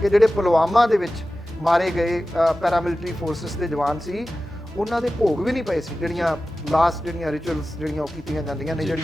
ਕਿ ਜਿਹੜੇ ਪੁਲਵਾਮਾ ਦੇ ਵਿੱਚ ਮਾਰੇ ਗਏ ਪੈਰਾਮਿਲਟਰੀ ਫੋਰਸਸ ਦੇ ਜਵਾਨ ਸੀ ਉਹਨਾਂ ਦੇ ਭੋਗ ਵੀ ਨਹੀਂ ਪਏ ਸੀ ਜਿਹੜੀਆਂ ਲਾਸਟ ਜਿਹੜੀਆਂ ਰਿਚੁਅਲਸ ਜਿਹੜੀਆਂ ਉਹ ਕੀਤੀਆਂ ਜਾਂਦੀਆਂ ਨੇ ਜਿਹੜੀ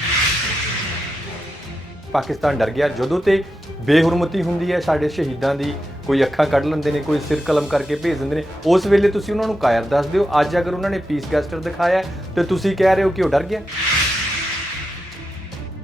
ਪਾਕਿਸਤਾਨ ਡਰ ਗਿਆ ਜਦੋਂ ਤੇ ਬੇਹੁਰਮਤੀ ਹੁੰਦੀ ਹੈ ਸਾਡੇ ਸ਼ਹੀਦਾਂ ਦੀ ਕੋਈ ਅੱਖਾਂ ਕੱਢ ਲੈਂਦੇ ਨੇ ਕੋਈ ਸਿਰ ਕਲਮ ਕਰਕੇ ਭੇਜ ਦਿੰਦੇ ਨੇ ਉਸ ਵੇਲੇ ਤੁਸੀਂ ਉਹਨਾਂ ਨੂੰ ਕਾਇਰ ਦੱਸ ਦਿਓ ਅੱਜ ਅਗਰ ਉਹਨਾਂ ਨੇ ਪੀਸ ਗੈਸਟਰ ਦਿਖਾਇਆ ਤੇ ਤੁਸੀਂ ਕਹਿ ਰਹੇ ਹੋ ਕਿ ਉਹ ਡਰ ਗਿਆ?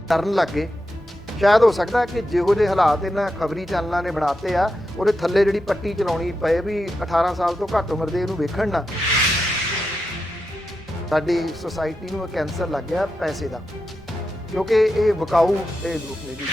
ਡਰਨ ਲੱਗੇ ਸ਼ਾਇਦ ਹੋ ਸਕਦਾ ਕਿ ਜਿਹੋ ਜਿਹੇ ਹਾਲਾਤ ਇਹਨਾਂ ਖਬਰੀ ਚੈਨਲਾਂ ਨੇ ਬਣਾਤੇ ਆ, ਉਹਦੇ ਥੱਲੇ ਜਿਹੜੀ ਪੱਟੀ ਚਲਾਉਣੀ ਪਏ ਵੀ 18 ਸਾਲ ਤੋਂ ਘੱਟ ਉਮਰ ਦੇ ਇਹਨੂੰ ਵੇਖਣ ਨਾ। ਸਾਡੀ ਸੋਸਾਇਟੀ ਨੂੰ ਕੈਂਸਰ ਲੱਗ ਗਿਆ ਪੈਸੇ ਦਾ, ਕਿਉਂਕਿ ਇਹ ਵਕਾਊ ਇਹ ਲੋਕ ਨੇ ਜੀ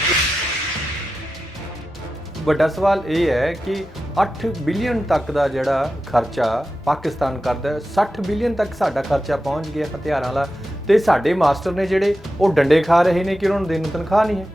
ਵੱਡਾ ਸਵਾਲ ਇਹ ਹੈ ਕਿ 8 ਬਿਲੀਅਨ ਤੱਕ ਦਾ ਜਿਹੜਾ ਖਰਚਾ ਪਾਕਿਸਤਾਨ ਕਰਦਾ ਹੈ 60 ਬਿਲੀਅਨ ਤੱਕ ਸਾਡਾ ਖਰਚਾ ਪਹੁੰਚ ਗਿਆ ਹਥਿਆਰਾਂ ਵਾਲਾ, ਤੇ ਸਾਡੇ ਮਾਸਟਰ ਨੇ ਜਿਹੜੇ ਉਹ ਡੰਡੇ ਖਾ ਰਹੇ ਨੇ ਕਿ ਉਹਨਾਂ ਨੂੰ ਦਿਨ ਤਨਖਾਹ ਨਹੀਂ ਹੈ।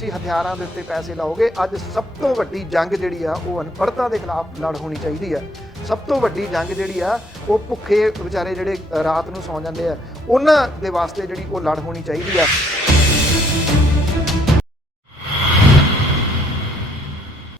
ਤੁਸੀਂ ਹਥਿਆਰਾਂ ਦੇ ਉੱਤੇ ਪੈਸੇ ਲਾਓਗੇ, ਅੱਜ ਸਭ ਤੋਂ ਵੱਡੀ ਜੰਗ ਜਿਹੜੀ ਆ, ਉਹ ਅਨਪੜ੍ਹਤਾ ਦੇ ਖਿਲਾਫ ਲੜ ਹੋਣੀ ਚਾਹੀਦੀ ਆ। ਸਭ ਤੋਂ ਵੱਡੀ ਜੰਗ ਜਿਹੜੀ ਆ, ਉਹ ਭੁੱਖੇ ਵਿਚਾਰੇ ਜਿਹੜੇ ਰਾਤ ਨੂੰ ਸੌਂ ਜਾਂਦੇ ਆ, ਉਹਨਾਂ ਦੇ ਵਾਸਤੇ ਜਿਹੜੀ ਉਹ ਲੜ ਹੋਣੀ ਚਾਹੀਦੀ ਆ।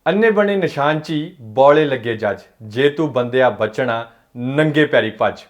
ਅੰਨੇ ਬਣੇ ਨਿਸ਼ਾਨ 'ਚ ਬੌਲੇ ਲੱਗੇ ਜੱਜ, ਜੇ ਤੂੰ ਬੰਦਿਆ ਬਚਣਾ, ਨੰਗੇ ਪੈਰੀ ਭੱਜ।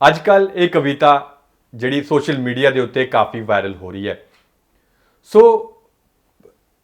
ਅੱਜ ਕੱਲ ਇਹ ਕਵਿਤਾ ਜਿਹੜੀ ਸੋਸ਼ਲ ਮੀਡੀਆ ਦੇ ਉੱਤੇ ਕਾਫੀ ਵਾਇਰਲ ਹੋ ਰਹੀ ਹੈ। ਸੋ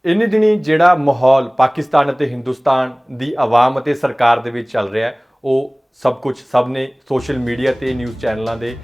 ਇਨੀ ਦਿਨੀ ਜਿਹੜਾ ਮਾਹੌਲ ਪਾਕਿਸਤਾਨ ਅਤੇ ਹਿੰਦੁਸਤਾਨ ਦੀ ਆਵਾਮ ਅਤੇ ਸਰਕਾਰ ਦੇ ਵਿੱਚ ਚੱਲ ਰਿਹਾ ਹੈ, ਉਹ ਸਭ ਕੁਝ ਸਭ ਨੇ ਸੋਸ਼ਲ ਮੀਡੀਆ ਤੇ ਨਿਊਜ਼ ਚੈਨਲਾਂ ਦੇ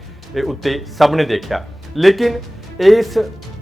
ਉੱਤੇ ਸਭ ਨੇ ਦੇਖਿਆ। ਲੇਕਿਨ ਇਸ,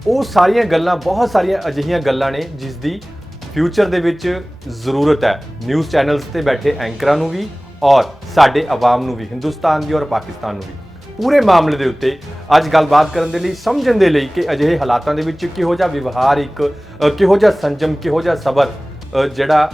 ਉਹ ਸਾਰੀਆਂ ਗੱਲਾਂ, ਬਹੁਤ ਸਾਰੀਆਂ ਅਜਿਹੀਆਂ ਗੱਲਾਂ ਨੇ ਜਿਸ ਦੀ ਫਿਊਚਰ ਦੇ ਵਿੱਚ ਜ਼ਰੂਰਤ ਹੈ। ਨਿਊਜ਼ ਚੈਨਲਸ ਤੇ ਬੈਠੇ ਐਂਕਰਾਂ ਨੂੰ ਵੀ ਔਰ ਸਾਡੇ ਆਵਾਮ ਨੂੰ ਵੀ, ਹਿੰਦੁਸਤਾਨ ਦੀ ਔਰ ਪਾਕਿਸਤਾਨ ਨੂੰ ਵੀ। ਪੂਰੇ ਮਾਮਲੇ ਦੇ ਉੱਤੇ ਅੱਜ ਗੱਲਬਾਤ ਕਰਨ ਦੇ ਲਈ ਸਮਝਣ ਦੇ ਲਈ ਕਿ ਅਜਿਹੇ ਹਾਲਾਤਾਂ ਦੇ ਵਿੱਚ ਕਿਹੋ ਜਿਹਾ ਵਿਵਹਾਰ ਇੱਕ ਕਿਹੋ ਜਿਹਾ ਸੰਜਮ ਕਿਹੋ ਜਿਹਾ ਸਬਰ ਜਿਹੜਾ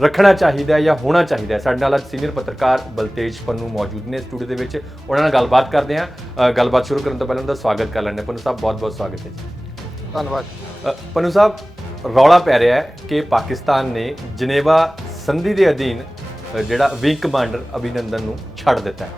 ਰੱਖਣਾ ਚਾਹੀਦਾ ਹੈ ਜਾਂ ਹੋਣਾ ਚਾਹੀਦਾ ਹੈ। ਸਾਡੇ ਨਾਲ ਅੱਜ ਸੀਨੀਅਰ ਪੱਤਰਕਾਰ ਬਲਤੇਜ ਪੰਨੂ ਮੌਜੂਦ ਨੇ ਸਟੂਡੀਓ ਦੇ ਵਿੱਚ। ਉਹਨਾਂ ਨਾਲ ਗੱਲਬਾਤ ਕਰਦੇ ਹਾਂ। ਗੱਲਬਾਤ ਸ਼ੁਰੂ ਕਰਨ ਤੋਂ ਪਹਿਲਾਂ ਉਹਦਾ ਸਵਾਗਤ ਕਰ ਲੈਂਦੇ। ਪੰਨੂ ਸਾਹਿਬ ਬਹੁਤ ਬਹੁਤ ਸਵਾਗਤ ਹੈ ਜੀ। ਧੰਨਵਾਦ। ਪੰਨੂ ਸਾਹਿਬ ਰੌਲਾ ਪੈ ਰਿਹਾ ਹੈ ਕਿ ਪਾਕਿਸਤਾਨ ਨੇ ਜਨੇਵਾ ਸੰਧੀ ਦੇ ਅਧੀਨ ਜਿਹੜਾ ਵਿੰਗ ਕਮਾਂਡਰ ਅਭਿਨੰਦਨ ਨੂੰ ਛੱਡ ਦਿੱਤਾ ਹੈ।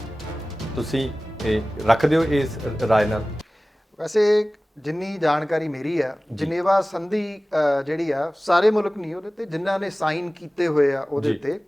ਤੁਸੀਂ ਇਹ ਰੱਖਦੇ ਹੋ ਇਸ ਰਾਏ ਨਾਲ ਵੈਸੇ ਜਿੰਨੀ ਜਾਣਕਾਰੀ ਮੇਰੀ ਆ ਜਨੇਵਾ ਸੰਧੀ ਜਿਹੜੀ ਆ ਸਾਰੇ ਮੁਲਕ ਨਹੀਂ ਉਹਦੇ ਤੇ ਜਿਨ੍ਹਾਂ ਨੇ ਸਾਈਨ ਕੀਤੇ ਹੋਏ ਆ ਉਹਦੇ। ਉੱਤੇ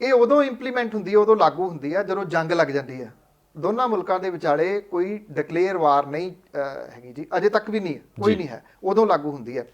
ਇਹ ਉਦੋਂ ਇੰਪਲੀਮੈਂਟ ਹੁੰਦੀ ਹੈ ਉਦੋਂ ਲਾਗੂ ਹੁੰਦੀ ਆ ਜਦੋਂ ਜੰਗ ਲੱਗ ਜਾਂਦੀ ਆ ਦੋਨਾਂ ਮੁਲਕਾਂ ਦੇ ਵਿਚਾਲੇ ਕੋਈ ਡਿਕਲੇਅਰ ਵਾਰ ਨਹੀਂ ਹੈਗੀ ਜੀ ਅਜੇ ਤੱਕ ਵੀ ਨਹੀਂ ਹੈ ਕੋਈ। ਨਹੀਂ ਹੈ ਉਦੋਂ ਲਾਗੂ ਹੁੰਦੀ ਹੈ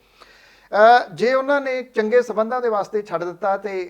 ਜੇ ਉਹਨਾਂ ਨੇ ਚੰਗੇ ਸਬੰਧਾਂ ਦੇ ਵਾਸਤੇ ਛੱਡ ਦਿੱਤਾ ਤੇ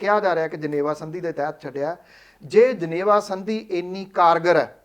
ਕਿਹਾ ਜਾ ਰਿਹਾ ਕਿ ਜਨੇਵਾ ਸੰਧੀ ਦੇ ਤਹਿਤ ਛੱਡਿਆ ਜੇ ਜਨੇਵਾ ਸੰਧੀ ਇੰਨੀ ਕਾਰਗਰ ਹੈ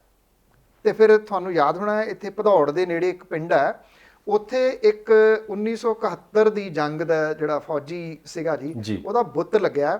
ਤੇ ਫਿਰ ਤੁਹਾਨੂੰ ਯਾਦ ਹੋਣਾ ਇੱਥੇ ਭਦੌੜ ਦੇ ਨੇੜੇ ਇੱਕ ਪਿੰਡ ਹੈ ਉੱਥੇ ਇੱਕ 1971 ਦੀ ਜੰਗ ਦਾ ਜਿਹੜਾ ਫੌਜੀ ਸੀਗਾ ਜੀ। ਉਹਦਾ ਬੁੱਤ ਲੱਗਿਆ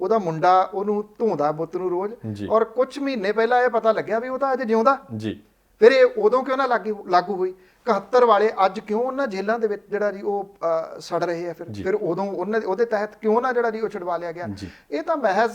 ਉਹਦਾ ਮੁੰਡਾ ਉਹਨੂੰ ਧੋਂਦਾ ਬੁੱਤ ਨੂੰ ਰੋਜ਼। ਔਰ ਕੁਝ ਮਹੀਨੇ ਪਹਿਲਾਂ ਇਹ ਪਤਾ ਲੱਗਿਆ ਵੀ ਉਹ ਤਾਂ ਅਜੇ ਜਿਉਂਦਾ ਜੀ ਫਿਰ ਇਹ ਉਦੋਂ ਕਿਉਂ ਨਾ ਲਾਗੂ ਲਾਗੂ ਹੋਈ 71 ਵਾਲੇ ਅੱਜ ਕਿਉਂ ਉਹਨਾਂ ਜੇਲ੍ਹਾਂ ਦੇ ਵਿੱਚ ਜਿਹੜਾ ਜੀ ਉਹ ਸੜ ਰਹੇ ਆ ਫਿਰ। ਫਿਰ ਉਦੋਂ ਉਹਨਾਂ ਉਹਦੇ ਤਹਿਤ ਕਿਉਂ ਨਾ ਜਿਹੜਾ ਜੀ ਉਹ ਛਡਵਾ ਲਿਆ ਗਿਆ। ਇਹ ਤਾਂ ਮਹਿਜ਼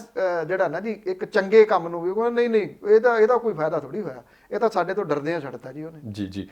ਜਿਹੜਾ ਨਾ ਜੀ ਇੱਕ ਚੰਗੇ ਕੰਮ ਨੂੰ ਵੀ ਉਹ ਨਹੀਂ ਨਹੀਂ ਇਹਦਾ ਇਹਦਾ ਕੋਈ ਫਾਇਦਾ ਥੋੜੀ ਹੋਇਆ। ਇਹ ਤਾਂ ਸਾਡੇ ਤੋਂ ਡਰਦੇ ਆ ਛੱਡਤਾ ਜੀ ਉਹਨੇ। ਜੀ ਜੀ।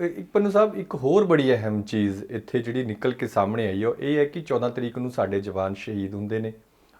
ਇੱਕ ਪੰਨੂ ਸਾਹਿਬ ਇੱਕ ਹੋਰ ਬੜੀ ਅਹਿਮ ਚੀਜ਼ ਇੱਥੇ ਜਿਹੜੀ ਨਿਕਲ ਕੇ ਸਾਹਮਣੇ ਆਈ ਉਹ ਇਹ ਹੈ ਕਿ 14 ਤਰੀਕ ਨੂੰ ਸਾਡੇ ਜਵਾਨ ਸ਼ਹੀਦ ਹੁੰਦੇ ਨੇ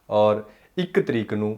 ਔਰ 1 ਤਰੀਕ ਨੂੰ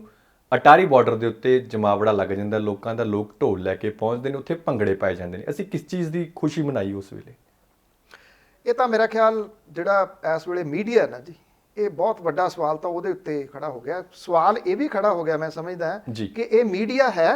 ਅਟਾਰੀ ਬਾਰਡਰ ਦੇ ਉੱਤੇ ਜਮਾਵੜਾ ਲੱਗ ਜਾਂਦਾ ਲੋਕਾਂ ਦਾ ਲੋਕ ਢੋਲ ਲੈ ਕੇ ਪਹੁੰਚਦੇ ਨੇ ਉੱਥੇ ਭੰਗੜੇ ਪਾਏ ਜਾਂਦੇ ਨੇ। ਅਸੀਂ ਕਿਸ ਚੀਜ਼ ਦੀ ਖੁਸ਼ੀ ਮਨਾਈ ਉਸ ਵੇਲੇ? ਇਹ ਤਾਂ ਮੇਰਾ ਖਿਆਲ ਜਿਹੜਾ ਇਸ ਵੇਲੇ ਮੀਡੀਆ ਨਾ ਜੀ ਇਹ ਬਹੁਤ ਵੱਡਾ ਸਵਾਲ ਤਾਂ ਉਹਦੇ ਉੱਤੇ ਖੜਾ ਹੋ ਗਿਆ। ਸਵਾਲ ਇਹ ਵੀ ਖੜਾ ਹੋ ਗਿਆ ਮੈਂ ਸਮਝਦਾ। ਕਿ ਇਹ ਮੀਡੀਆ ਹੈ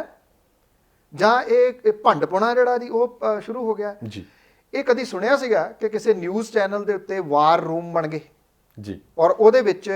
ਜਾਂ ਇਹ ਭੰਡਪੁਣਾ ਜਿਹੜਾ ਜੀ ਉਹ ਸ਼ੁਰੂ ਹੋ ਗਿਆ? ਜੀ। ਇਹ ਕਦੀ ਸੁਣਿਆ ਸੀਗਾ ਕਿ ਕਿਸੇ ਨਿਊਜ਼ ਚੈਨਲ ਦੇ ਉੱਤੇ ਵਾਰ ਰੂਮ ਬਣ ਗਏ? ਜੀ। ਔਰ ਉਹਦੇ ਵਿੱਚ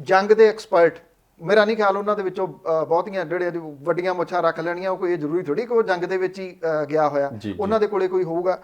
ਜੰਗ ਦੇ ਐਕਸਪਰਟ ਮੇਰਾ ਨਹੀਂ ਖਿਆਲ ਉਹਨਾਂ ਦੇ ਵਿੱਚੋਂ ਬਹੁਤੀਆਂ ਜਿਹੜੇ ਵੱਡੀਆਂ ਮੁੱਛਾਂ ਰੱਖ ਲੈਣੀਆਂ ਉਹ ਕੋਈ ਇਹ ਜ਼ਰੂਰੀ ਥੋੜੀ ਕਿ ਉਹ ਜੰਗ ਦੇ ਵਿੱਚ ਹੀ ਗਿਆ ਹੋਇਆ। ਉਹਨਾਂ ਦੇ ਕੋਲੇ ਕੋਈ ਹੋਊਗਾ।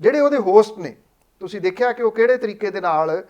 ਜਿਹੜੇ ਉਹਦੇ ਹੋਸਟ ਨੇ ਤੁਸੀਂ ਦੇਖਿਆ ਕਿ ਉਹ ਕਿਹੜੇ ਤਰੀਕੇ ਦੇ ਨਾਲ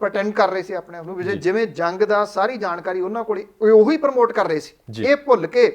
ਪ੍ਰਟੈਂਡ ਕਰ ਰਹੇ ਸੀ ਆਪਣੇ ਆਪ ਨੂੰ? ਜਿਵੇਂ ਜੰਗ ਦਾ ਸਾਰੀ ਜਾਣਕਾਰੀ ਉਹਨਾਂ ਕੋਲੇ ਉਹ ਪ੍ਰਮੋਟ ਕਰ ਰਹੇ ਸੀ। ਇਹ ਭੁੱਲ ਕੇ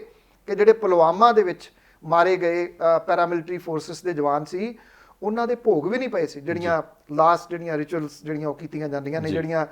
ਕਿ ਜਿਹੜੇ ਪੁਲਵਾਮਾ ਦੇ ਵਿੱਚ ਮਾਰੇ ਗਏ ਪੈਰਾਮਿਲਟਰੀ ਫੋਰਸਸ ਦੇ ਜਵਾਨ ਸੀ ਉਹਨਾਂ ਦੇ ਭੋਗ ਵੀ ਨਹੀਂ ਪਏ ਸੀ। ਜਿਹੜੀਆਂ ਲਾਸਟ ਜਿਹੜੀਆਂ ਰਿਚੁਅਲਸ ਜਿਹੜੀਆਂ ਉਹ ਕੀਤੀਆਂ ਜਾਂਦੀਆਂ ਨੇ। ਜਿਹੜੀਆਂ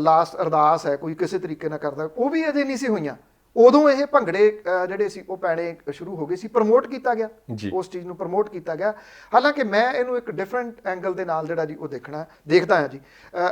ਲਾਸਟ ਅਰਦਾਸ ਹੈ ਕੋਈ ਕਿਸੇ ਤਰੀਕੇ ਨਾਲ ਕਰਦਾ ਉਹ ਵੀ ਅਜੇ ਨਹੀਂ ਸੀ ਹੋਈਆਂ। ਉਦੋਂ ਇਹ ਭੰਗੜੇ ਜਿਹੜੇ ਸੀ ਉਹ ਪੈਣੇ ਸ਼ੁਰੂ ਹੋ ਗਏ ਸੀ ਪ੍ਰਮੋਟ ਕੀਤਾ ਗਿਆ। ਉਸ ਚੀਜ਼ ਨੂੰ ਪ੍ਰਮੋਟ ਕੀਤਾ ਗਿਆ। ਹਾਲਾਂਕਿ ਮੈਂ ਇਹਨੂੰ ਇੱਕ ਡਿਫਰੈਂਟ ਐਂਗਲ ਦੇ ਨਾਲ ਜਿਹੜਾ ਜੀ ਉਹ ਦੇਖਣਾ ਦੇਖਦਾ ਹਾਂ ਜੀ।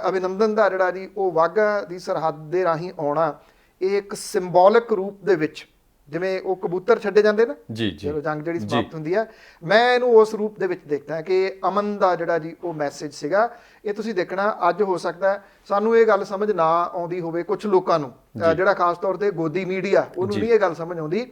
ਅਭਿਨੰਦਨ ਦਾ ਜਿਹੜਾ ਜੀ ਉਹ ਵਾਗਾ ਦੀ ਸਰਹੱਦ ਦੇ ਰਾਹੀਂ ਆਉਣਾ ਇਹ ਇੱਕ ਸਿੰਬੋਲਿਕ ਰੂਪ ਦੇ ਵਿੱਚ ਜਿਵੇਂ ਉਹ ਕਬੂਤਰ ਛੱਡੇ ਜਾਂਦੇ ਨਾ ਜੀ ਜੀ ਜਦੋਂ ਜੰਗ ਜਿਹੜੀ। ਸਮਾਪਤ ਹੁੰਦੀ ਹੈ ਮੈਂ ਇਹਨੂੰ ਉਸ ਰੂਪ ਦੇ ਵਿੱਚ ਦੇਖਦਾ ਕਿ ਅਮਨ ਦਾ ਜਿਹੜਾ ਜੀ ਉਹ ਮੈਸੇਜ ਸੀਗਾ ਇਹ ਤੁਸੀਂ ਦੇਖਣਾ ਅੱਜ ਹੋ ਸਕਦਾ ਸਾਨੂੰ ਇਹ ਗੱਲ ਸਮਝ ਨਾ ਆਉਂਦੀ ਹੋਵੇ ਕੁਝ ਲੋਕਾਂ ਨੂੰ ਜਿਹੜਾ ਖਾਸ ਤੌਰ ਤੇ ਗੋਦੀ ਮੀਡੀਆ ਉਹਨੂੰ। ਨਹੀਂ ਇਹ ਗੱਲ ਸਮਝ ਆਉਂਦੀ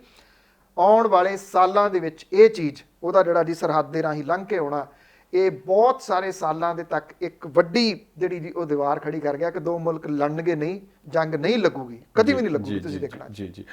ਆਉਣ ਵਾਲੇ ਸਾਲਾਂ ਦੇ ਵਿੱਚ ਇਹ ਚੀਜ਼ ਉਹਦਾ ਜਿਹੜਾ ਜੀ ਸਰਹੱਦ ਦੇ ਰਾਹੀਂ ਲੰਘ ਕੇ ਆਉਣਾ ਇਹ ਬਹੁਤ ਸਾਰੇ ਸਾਲਾਂ ਦੇ ਤੱਕ ਇੱਕ ਵੱਡੀ ਜਿਹੜੀ ਉਹ ਦੀਵਾਰ ਖੜੀ ਕਰ ਗਿਆ ਕਿ ਦੋ ਮੁਲਕ ਲੜਨਗੇ ਨਹੀਂ ਜੰਗ ਨਹੀਂ ਲੱਗੂਗੀ ਕਦੀ ਵੀ ਨਹੀਂ ਲੱਗੂਗੀ ਤੁਸੀਂ ਦੇਖਣਾ ਜੀ ਜੀ।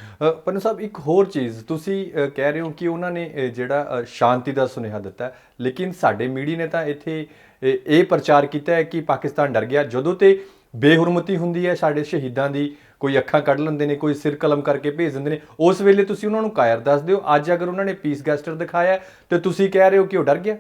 ਪੰਨੂ ਸਾਹਿਬ ਇੱਕ ਹੋਰ ਚੀਜ਼ ਤੁਸੀਂ ਕਹਿ ਰਹੇ ਹੋ ਕਿ ਉਹਨਾਂ ਨੇ ਜਿਹੜਾ ਸ਼ਾਂਤੀ ਦਾ ਸੁਨੇਹਾ ਦਿੱਤਾ ਲੇਕਿਨ ਸਾਡੇ ਮੀਡੀਆ ਨੇ ਤਾਂ ਇੱਥੇ ਇਹ ਪ੍ਰਚਾਰ ਕੀਤਾ ਹੈ ਕਿ ਪਾਕਿਸਤਾਨ ਡਰ ਗਿਆ। ਜਦੋਂ ਤੇ ਬੇਹੁਰਮਤੀ ਹੁੰਦੀ ਹੈ ਸਾਡੇ ਸ਼ਹੀਦਾਂ ਦੀ ਕੋਈ ਅੱਖਾਂ ਕੱਢ ਲੈਂਦੇ ਨੇ ਕੋਈ ਸਿਰ ਕਲਮ ਕਰਕੇ ਭੇਜ ਦਿੰਦੇ ਨੇ ਉਸ ਵੇਲੇ ਤੁਸੀਂ ਉਹਨਾਂ ਨੂੰ ਕਾਇਰ ਦੱਸ ਦਿਓ। ਅੱਜ ਅਗਰ ਉਹਨਾਂ ਨੇ ਪੀਸ ਗੈਸਟਰ ਦਿਖਾਇਆ ਤੇ ਤੁਸੀਂ ਕਹਿ ਰਹੇ ਹੋ ਕਿ ਉਹ ਡਰ ਗਿਆ?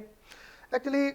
ਐਕਚੁਅਲੀ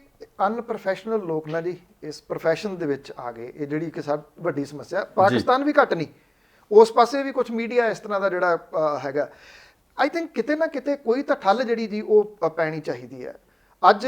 ਅਨਪ੍ਰੋਫੈਸ਼ਨਲ ਲੋਕ ਨਾ ਜੀ ਇਸ profession ਦੇ ਵਿੱਚ ਆ ਗਏ। ਇਹ ਜਿਹੜੀ ਕਿ ਸਭ ਵੱਡੀ ਸਮੱਸਿਆ ਪਾਕਿਸਤਾਨ ਵੀ ਘੱਟ ਨਹੀਂ। ਉਸ ਪਾਸੇ ਵੀ ਕੁਝ ਮੀਡੀਆ ਇਸ ਤਰ੍ਹਾਂ ਦਾ ਜਿਹੜਾ ਹੈਗਾ। ਆਈ ਥਿੰਕ ਕਿਤੇ ਨਾ ਕਿਤੇ ਕੋਈ ਤਾਂ ਠੱਲ ਜਿਹੜੀ ਜੀ ਉਹ ਪੈਣੀ ਚਾਹੀਦੀ ਹੈ। ਅੱਜ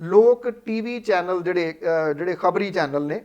ਲੋਕ ਟੀਵੀ ਚੈਨਲ ਜਿਹੜੇ ਜਿਹੜੇ ਖਬਰੀ ਚੈਨਲ ਨੇ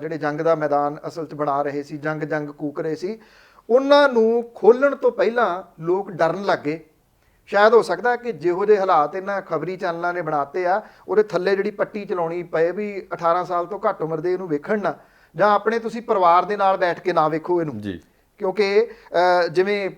ਜਿਹੜੇ ਜੰਗ ਦਾ ਮੈਦਾਨ ਅਸਲ 'ਚ ਬਣਾ ਰਹੇ ਸੀ ਜੰਗ ਜੰਗ ਕੂਕ ਰਹੇ ਸੀ ਉਹਨਾਂ ਨੂੰ ਖੋਲਣ ਤੋਂ ਪਹਿਲਾਂ ਲੋਕ ਡਰਨ ਲੱਗੇ ਸ਼ਾਇਦ ਹੋ ਸਕਦਾ ਕਿ ਜਿਹੋ ਜਿਹੇ ਹਾਲਾਤ ਇਹਨਾਂ ਖਬਰੀ ਚੈਨਲਾਂ ਨੇ ਬਣਾਤੇ ਆ ਉਹਦੇ ਥੱਲੇ ਜਿਹੜੀ ਪੱਟੀ ਚਲਾਉਣੀ ਪਏ ਵੀ 18 ਸਾਲ ਤੋਂ ਘੱਟ ਉਮਰ ਦੇ ਇਹਨੂੰ ਵੇਖਣ ਨਾ ਜਾਂ ਆਪਣੇ ਤੁਸੀਂ ਪਰਿਵਾਰ ਦੇ ਨਾਲ ਬੈਠ ਕੇ ਨਾ ਵੇਖੋ ਇਹਨੂੰ। ਜੀ। ਕਿਉਂਕਿ ਜਿਵੇਂ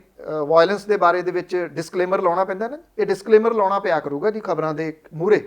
ਵਾਇਲੈਂਸ ਦੇ ਬਾਰੇ ਦੇ ਵਿੱਚ ਡਿਸਕਲੇਮਰ ਲਾਉਣਾ ਪੈਂਦਾ ਨਾ ਇਹ ਡਿਸਕਲੇਮਰ ਲਾਉਣਾ ਪਿਆ ਕਰੂਗਾ ਜੀ ਖਬਰਾਂ ਦੇ ਮੂਹਰੇ।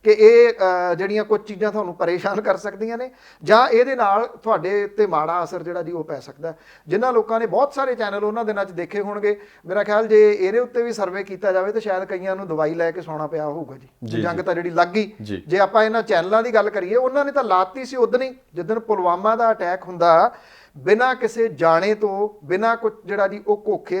ਕਿ ਇਹ ਜਿਹੜੀਆਂ ਕੁਝ ਚੀਜ਼ਾਂ ਤੁਹਾਨੂੰ ਪਰੇਸ਼ਾਨ ਕਰ ਸਕਦੀਆਂ ਨੇ ਜਾਂ ਇਹਦੇ ਨਾਲ ਤੁਹਾਡੇ ਤੇ ਮਾੜਾ ਅਸਰ ਜਿਹੜਾ ਜੀ ਉਹ ਪੈ ਸਕਦਾ। ਜਿਨ੍ਹਾਂ ਲੋਕਾਂ ਨੇ ਬਹੁਤ ਸਾਰੇ ਚੈਨਲ ਉਹਨਾਂ ਦਿਨਾਂ 'ਚ ਦੇਖੇ ਹੋਣਗੇ। ਮੇਰਾ ਖਿਆਲ ਜੇ ਇਹਦੇ ਉੱਤੇ ਵੀ ਸਰਵੇ ਕੀਤਾ ਜਾਵੇ ਤਾਂ ਸ਼ਾਇਦ ਕਈਆਂ ਨੂੰ ਦਵਾਈ ਲੈ ਕੇ ਸੌਣਾ ਪਿਆ ਹੋਊਗਾ ਜੀ, ਜੰਗ ਤਾਂ ਜਿਹੜੀ ਲੱਗ ਗਈ। ਜੀ। ਆਪਾਂ ਇਹਨਾਂ ਚੈਨਲਾਂ ਦੀ ਗੱਲ ਕਰੀਏ ਉਹਨਾਂ ਨੇ ਤਾਂ ਲਾਤੀ ਸੀ ਉਦੋਂ ਹੀ ਜਿੱਦਣ ਪੁਲਵਾਮਾ ਦਾ ਅਟੈਕ ਹੁੰਦਾ ਬਿਨਾਂ ਕਿਸੇ ਜਾਣੇ ਤੋਂ ਬਿਨਾਂ ਕੁਝ ਜਿਹੜਾ ਜੀ ਉਹ ਕੋਖੇ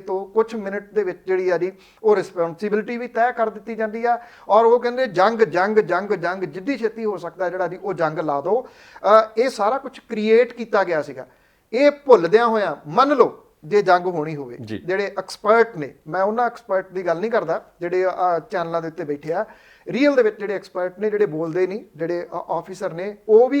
ਤੋਂ ਕੁਝ ਮਿੰਟ ਦੇ ਵਿੱਚ ਜਿਹੜੀ ਆ ਜੀ ਉਹ ਰਿਸਪੌਂਸਿਬਿਲਟੀ ਵੀ ਤੈਅ ਕਰ ਦਿੱਤੀ ਜਾਂਦੀ ਆ ਔਰ ਉਹ ਕਹਿੰਦੇ ਜੰਗ ਜੰਗ ਜੰਗ ਜੰਗ ਜਿੱਦੀ ਛੇਤੀ ਹੋ ਸਕਦਾ ਜਿਹੜਾ ਜੀ ਉਹ ਜੰਗ ਲਾ ਦਿਓ ਅ, ਇਹ ਸਾਰਾ ਕੁਝ ਕ੍ਰੀਏਟ ਕੀਤਾ ਗਿਆ ਸੀਗਾ ਇਹ ਭੁੱਲਦਿਆਂ ਹੋਇਆਂ ਮੰਨ ਲਓ ਜੇ ਜੰਗ ਹੋਣੀ ਹੋਵੇ। ਜਿਹੜੇ ਐਕਸਪਰਟ ਨੇ ਮੈਂ ਉਹਨਾਂ ਐਕਸਪਰਟ ਦੀ ਗੱਲ ਨਹੀਂ ਕਰਦਾ ਜਿਹੜੇ ਚੈਨਲਾਂ ਦੇ ਉੱਤੇ ਬੈਠੇ ਆ ਰੀਅਲ ਦੇ ਵਿੱਚ ਜਿਹੜੇ ਐਕਸਪਰਟ ਨੇ ਜਿਹੜੇ ਬੋਲਦੇ ਨਹੀਂ ਜਿਹੜੇ ਆਫੀਸਰ ਨੇ ਉਹ ਵੀ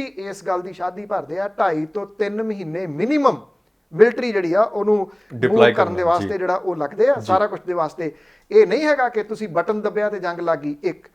ਇਸ ਗੱਲ ਦੀ ਸ਼ਾਦੀ ਭਰਦੇ ਆ 2.5 ਤੋਂ 3 ਮਹੀਨੇ ਮਿਨੀਮਮ ਮਿਲਟਰੀ ਜਿਹੜੀ ਆ ਉਹਨੂੰ move ਕਰਨ ਦੇ ਵਾਸਤੇ। ਜਿਹੜਾ ਉਹ ਲੱਗਦੇ ਆ ਸਾਰਾ ਕੁਝ ਦੇ ਵਾਸਤੇ। ਇਹ ਨਹੀਂ ਹੈਗਾ ਕਿ ਤੁਸੀਂ ਬਟਨ ਦੱਬਿਆ ਤੇ ਜੰਗ ਲੱਗੀ ਇੱਕ।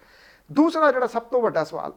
ਦੂਸਰਾ ਜਿਹੜਾ ਸਭ ਤੋਂ ਵੱਡਾ ਸਵਾਲ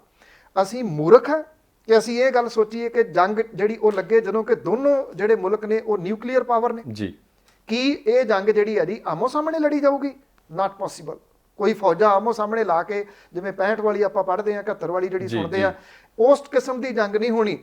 ਅਸੀਂ ਮੂਰਖ ਹਾਂ ਕਿ ਅਸੀਂ ਇਹ ਗੱਲ ਸੋਚੀਏ ਕਿ ਜੰਗ ਜਿਹੜੀ ਉਹ ਲੱਗੇ ਜਦੋਂ ਕਿ ਦੋਨੋਂ ਜਿਹੜੇ ਮੁਲਕ ਨੇ ਉਹ ਨਿਊਕਲੀਅਰ ਪਾਵਰ ਨੇ। ਜੀ। ਕੀ ਇਹ ਜੰਗ ਜਿਹੜੀ ਹੈ ਜੀ ਆਮੋ ਸਾਹਮਣੇ ਲੜੀ ਜਾਊਗੀ? ਨਾਟ ਪੋਸੀਬਲ ਕੋਈ ਫੌਜਾਂ ਆਮੋ ਸਾਹਮਣੇ ਲਾ ਕੇ ਜਿਵੇਂ 65 ਵਾਲੀ ਆਪਾਂ ਪੜ੍ਹਦੇ ਆ 71 ਵਾਲੀ ਜਿਹੜੀ ਸੁਣਦੇ। ਆ ਉਸ ਕਿਸਮ ਦੀ ਜੰਗ ਨਹੀਂ ਹੋਣੀ।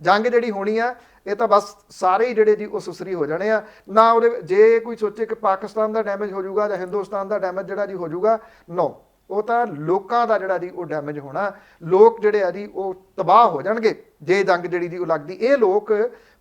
ਜੰਗ ਜਿਹੜੀ ਹੋਣੀ ਆ ਇਹ ਤਾਂ ਬਸ ਸਾਰੇ ਹੀ ਜਿਹੜੇ ਜੀ ਉਹ ਸੁਸਰੀ ਹੋ ਜਾਣੇ ਆ। ਨਾ ਉਹਦੇ ਜੇ ਕੋਈ ਸੋਚੇ ਕਿ ਪਾਕਿਸਤਾਨ ਦਾ ਡੈਮੇਜ ਹੋ ਜਾਊਗਾ ਜਾਂ ਹਿੰਦੁਸਤਾਨ ਦਾ ਡੈਮੇਜ ਜਿਹੜਾ ਜੀ ਹੋ ਜਾਊਗਾ ਨੋ ਉਹ ਤਾਂ ਲੋਕਾਂ ਦਾ ਜਿਹੜਾ ਜੀ ਉਹ ਡੈਮੇਜ ਹੋਣਾ ਲੋਕ ਜਿਹੜੇ ਆ ਜੀ ਉਹ ਤਬਾਹ ਹੋ ਜਾਣਗੇ ਜੇ ਜੰਗ ਜਿਹੜੀ ਜੀ ਉਹ ਲੱਗਦੀ ਇਹ ਲੋਕ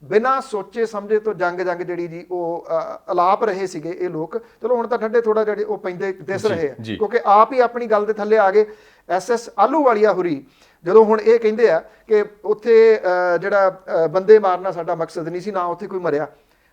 ਬਿਨਾਂ ਸੋਚੇ ਸਮਝੇ ਤੋਂ ਜੰਗ ਜੰਗ ਜਿਹੜੀ ਜੀ ਉਹ ਅਲਾਪ ਰਹੇ ਸੀਗੇ ਇਹ ਲੋਕ। ਚਲੋ ਹੁਣ ਤਾਂ ਠੰਡੇ ਥੋੜਾ ਜਿਹੜੇ ਉਹ ਪੈਂਦੇ ਦਿਸ ਰਹੇ ਆ। ਕਿਉਂਕਿ ਆਪ ਹੀ ਆਪਣੀ ਗੱਲ ਦੇ ਥੱਲੇ ਆ ਗਏ। ਐਸਐਸ ਆਲੂਵਾਲੀਆ ਹੁਰੀ ਜਦੋਂ ਹੁਣ ਇਹ ਕਹਿੰਦੇ ਆ ਕਿ ਉੱਥੇ ਜਿਹੜਾ ਬੰਦੇ ਮਾਰਨਾ ਸਾਡਾ ਮਕਸਦ ਨਹੀਂ ਸੀ ਨਾ ਉੱਥੇ ਕੋਈ ਮਰਿਆ।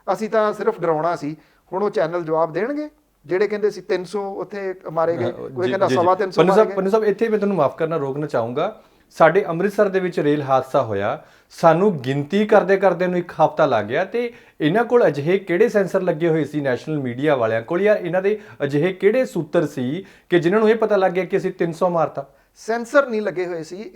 ਅਸੀਂ ਤਾਂ ਸਿਰਫ ਡਰਾਉਣਾ ਸੀ ਹੁਣ ਉਹ ਚੈਨਲ ਜਵਾਬ ਦੇਣਗੇ। ਜਿਹੜੇ ਕਹਿੰਦੇ ਸੀ 300 ਉੱਥੇ ਮਾਰੇ ਗਏ। ਕੋਈ ਕਹਿੰਦਾ ਜੀ, ਜੀ। ਸਵਾ 300 ਪੰਨੂ ਸਾਹਿਬ ਪੰਨੂ ਸਾਹਿਬ ਇੱਥੇ ਮੈਂ ਤੁਹਾਨੂੰ ਮਾਫ ਕਰਨਾ ਰੋਕਣਾ ਚਾਹੂੰਗਾ। ਸਾਡੇ ਅੰਮ੍ਰਿਤਸਰ ਦੇ ਵਿੱਚ ਰੇਲ ਹਾਦਸਾ ਹੋਇਆ। ਸਾਨੂੰ ਗਿਣਤੀ ਕਰਦੇ ਕਰਦੇ ਨੂੰ ਇੱਕ ਹਫ਼ਤਾ ਲੱਗ ਗਿਆ ਤੇ ਇਹਨਾਂ ਕੋਲ ਅਜਿਹੇ ਕਿਹੜੇ ਸੈਂਸਰ ਲੱਗੇ ਹੋਏ ਸੀ ਨੈਸ਼ਨਲ ਮੀਡੀਆ ਵਾਲਿਆਂ ਕੋਲ? ਯਾਰ ਇਹਨਾਂ ਦੇ ਅਜਿਹੇ ਕਿਹੜੇ ਸੂਤਰ ਸੀ ਕਿ ਜਿਨ੍ਹਾਂ ਨੂੰ ਇਹ ਪਤਾ ਲੱਗ ਗਿਆ ਕਿ ਅਸੀਂ 300 ਮਾਰਤਾ? ਸੈਂਸਰ ਨਹੀਂ ਲੱਗੇ ਹੋਏ ਸੀ।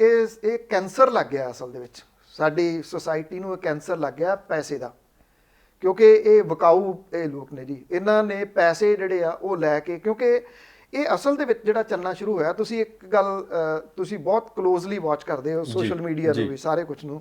ਇਹ ਇਹ ਕੈਂਸਰ ਲੱਗ ਗਿਆ ਅਸਲ ਦੇ ਵਿੱਚ। ਸਾਡੀ ਸੋਸਾਇਟੀ ਨੂੰ ਇਹ ਕੈਂਸਰ ਲੱਗ ਗਿਆ ਪੈਸੇ ਦਾ। ਕਿਉਂਕਿ ਇਹ ਵਿਕਾਊ ਇਹ ਲੋਕ ਨੇ ਜੀ। ਇਹਨਾਂ ਨੇ ਪੈਸੇ ਜਿਹੜੇ ਆ ਉਹ ਲੈ ਕੇ ਕਿਉਂਕਿ ਇਹ ਅਸਲ ਦੇ ਵਿੱਚ ਜਿਹੜਾ ਚੱਲਣਾ ਸ਼ੁਰੂ ਹੋਇਆ ਤੁਸੀਂ ਇੱਕ ਗੱਲ ਤੁਸੀਂ ਬਹੁਤ ਕਲੋਜ਼ਲੀ ਵਾਚ ਕਰਦੇ ਹੋ ਸੋਸ਼ਲ ਮੀਡੀਆ। ਨੂੰ ਵੀ ਸਾਰੇ ਕੁਝ ਨੂੰ।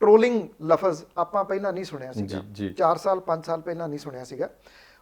ਟ੍ਰੋਲਿੰਗ ਲਫ਼ਜ਼ ਆਪਾਂ ਪਹਿਲਾਂ ਨਹੀਂ ਸੁਣਿਆ ਸੀਗਾ। ਜੀ, ਜੀ। 4 ਸਾਲ 5 ਸਾਲ ਪਹਿਲਾਂ ਨਹੀਂ ਸੁਣਿਆ ਸੀਗਾ।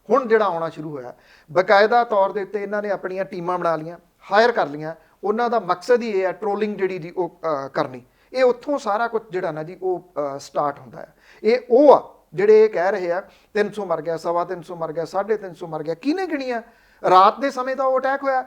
ਹੁਣ ਜਿਹੜਾ ਆਉਣਾ ਸ਼ੁਰੂ ਹੋਇਆ ਬਕਾਇਦਾ ਤੌਰ ਦੇ ਉੱਤੇ ਇਹਨਾਂ ਨੇ ਆਪਣੀਆਂ ਟੀਮਾਂ ਬਣਾ ਲੀਆਂ ਹਾਇਰ ਕਰ ਲੀਆਂ ਉਹਨਾਂ ਦਾ ਮਕਸਦ ਹੀ ਇਹ ਹੈ ਟ੍ਰੋਲਿੰਗ ਜਿਹੜੀ ਜੀ ਉਹ ਕਰਨੀ। ਇਹ ਉੱਥੋਂ ਸਾਰਾ ਕੁਝ ਜਿਹੜਾ ਨਾ ਜੀ ਉਹ ਸਟਾਰਟ ਹੁੰਦਾ ਹੈ। ਇਹ ਉਹ ਆ ਜਿਹੜੇ ਇਹ ਕਹਿ ਰਹੇ ਆ 300 ਮਰ ਗਿਆ ਸਵਾ 300 ਮਰ ਗਿਆ 350 ਮਰ ਗਿਆ ਕਿਹਨੇ ਗਿਣੀਆਂ? ਰਾਤ ਦੇ ਸਮੇਂ ਤਾਂ ਉਹ ਅਟੈਕ ਹੋਇਆ।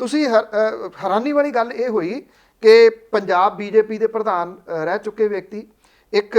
ਤੁਸੀਂ ਹੈਰਾਨੀ ਵਾਲੀ ਗੱਲ ਇਹ ਹੋਈ ਕਿ ਪੰਜਾਬ ਬੀਜੇਪੀ ਦੇ ਪ੍ਰਧਾਨ ਰਹਿ ਚੁੱਕੇ ਵਿਅਕਤੀ ਇੱਕ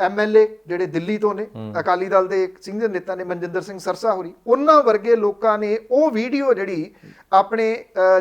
ਐਮਐਲਏ ਜਿਹੜੇ ਦਿੱਲੀ ਤੋਂ ਨੇ ਅਕਾਲੀ ਦਲ ਦੇ ਇੱਕ ਸੀਨੀਅਰ ਨੇਤਾ ਨੇ ਮਨਜਿੰਦਰ ਸਿੰਘ ਸਰਸਾ ਹੋਰੀ ਉਹਨਾਂ ਵਰਗੇ ਲੋਕਾਂ ਨੇ ਉਹ ਵੀਡੀਓ ਜਿਹੜੀ ਆਪਣੇ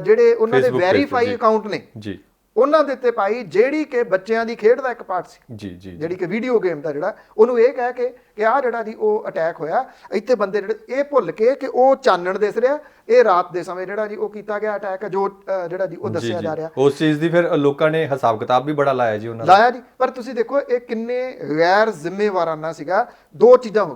ਜਿਹੜੇ ਉਹਨਾਂ ਦੇ ਵੈਰੀਫਾਈ। ਅਕਾਊਂਟ ਨੇ ਜੀ। ਉਹਨਾਂ ਦੇ ਉੱਤੇ ਪਾਈ ਜਿਹੜੀ ਕਿ ਬੱਚਿਆਂ ਦੀ ਖੇਡ ਦਾ ਇੱਕ ਪਾਰਟ ਸੀ। ਜੀ ਜੀ। ਜਿਹੜੀ ਕਿ ਵੀਡੀਓ ਗੇਮ ਦਾ ਜਿਹੜਾ ਉਹਨੂੰ ਇਹ ਕਹਿ ਕੇ ਕਿ ਆਹ ਜਿਹੜਾ ਜੀ ਉਹ ਅਟੈਕ ਹੋਇਆ ਇੱਥੇ ਬੰਦੇ ਜਿਹੜੇ ਇਹ ਭੁੱਲ ਕੇ ਕਿ ਉਹ ਚਾਨਣ ਦਿਸ ਰਿਹਾ ਇਹ ਰਾਤ ਦੇ ਸਮੇਂ ਜਿਹੜਾ ਜੀ ਉਹ ਕੀਤਾ ਗਿਆ ਅਟੈਕ ਜੋ ਜਿਹੜਾ ਜੀ ਉਹ ਦੱਸਿਆ ਜੀ। ਜਾ ਰਿਹਾ। ਉਸ ਚੀਜ਼ ਦੀ ਫਿਰ ਲੋਕਾਂ ਨੇ ਹਿਸਾਬ ਕਿਤਾਬ ਵੀ ਬੜਾ ਲਾਇਆ ਜੀ ਉਹਨਾਂ ਦਾ। ਲਾਇਆ ਜੀ। ਪਰ ਤੁਸੀਂ ਦੇਖੋ ਇਹ ਕਿੰਨੇ ਗੈਰ ਜ਼ਿੰਮੇਵਾਰਾਨਾ ਸੀਗਾ। ਦੋ ਚੀਜ਼ਾਂ ਹੋ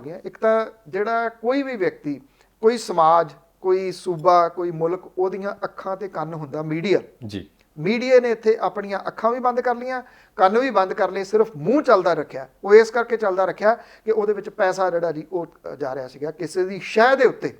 ਗਈਆਂ। ਇੱਕ ਤਾਂ ਜਿਹੜਾ ਕੋਈ ਵੀ ਵਿਅਕਤੀ ਕੋਈ ਸਮਾਜ ਕੋਈ ਸੂਬਾ ਕੋਈ ਮੁਲਕ ਉਹਦੀਆਂ ਅੱਖਾਂ ਤੇ ਕੰਨ ਹੁੰਦਾ ਮੀਡੀਆ। ਜੀ। ਮੀਡੀਆ ਨੇ ਇੱਥੇ ਆਪਣੀਆਂ ਅੱਖਾਂ ਵੀ ਬੰਦ ਕਰ ਲੀਆਂ ਕੰਨ ਵੀ ਬੰਦ ਕਰ ਲਏ ਸਿਰਫ ਮੂੰਹ ਚੱਲਦਾ ਰੱਖਿਆ। ਉਹ ਇਸ ਕਰਕੇ ਚੱਲਦਾ ਰੱਖਿਆ ਕਿ ਉਹਦੇ ਵਿੱਚ ਪੈਸਾ ਜਿਹੜਾ ਜੀ ਉਹ ਜਾ ਰਿਹਾ ਸੀਗਾ ਕਿਸੇ ਦੀ ਸ਼ਹਿ ਦੇ ਉੱਤੇ।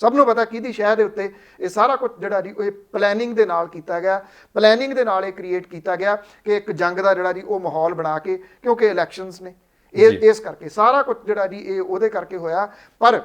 ਸਭ ਨੂੰ ਪਤਾ ਕਿਹਦੀ ਸ਼ਹਿ ਦੇ ਉੱਤੇ ਇਹ ਸਾਰਾ ਕੁਝ ਜਿਹੜਾ ਜੀ ਉਹ ਇਹ ਪਲੈਨਿੰਗ ਦੇ ਨਾਲ ਕੀਤਾ ਗਿਆ। ਪਲੈਨਿੰਗ ਦੇ ਨਾਲ ਇਹ ਕ੍ਰੀਏਟ ਕੀਤਾ ਗਿਆ ਕਿ ਇੱਕ ਜੰਗ ਦਾ ਜਿਹੜਾ ਜੀ ਉਹ ਮਾਹੌਲ ਬਣਾ ਕੇ ਕਿਉਂਕਿ ਇਲੈਕਸ਼ਨਸ ਨੇ। ਇਹ। ਇਸ ਕਰਕੇ ਸਾਰਾ ਕੁਝ ਜਿਹੜਾ ਜੀ ਇਹ ਉਹਦੇ ਕਰਕੇ ਹੋਇਆ। ਪਰ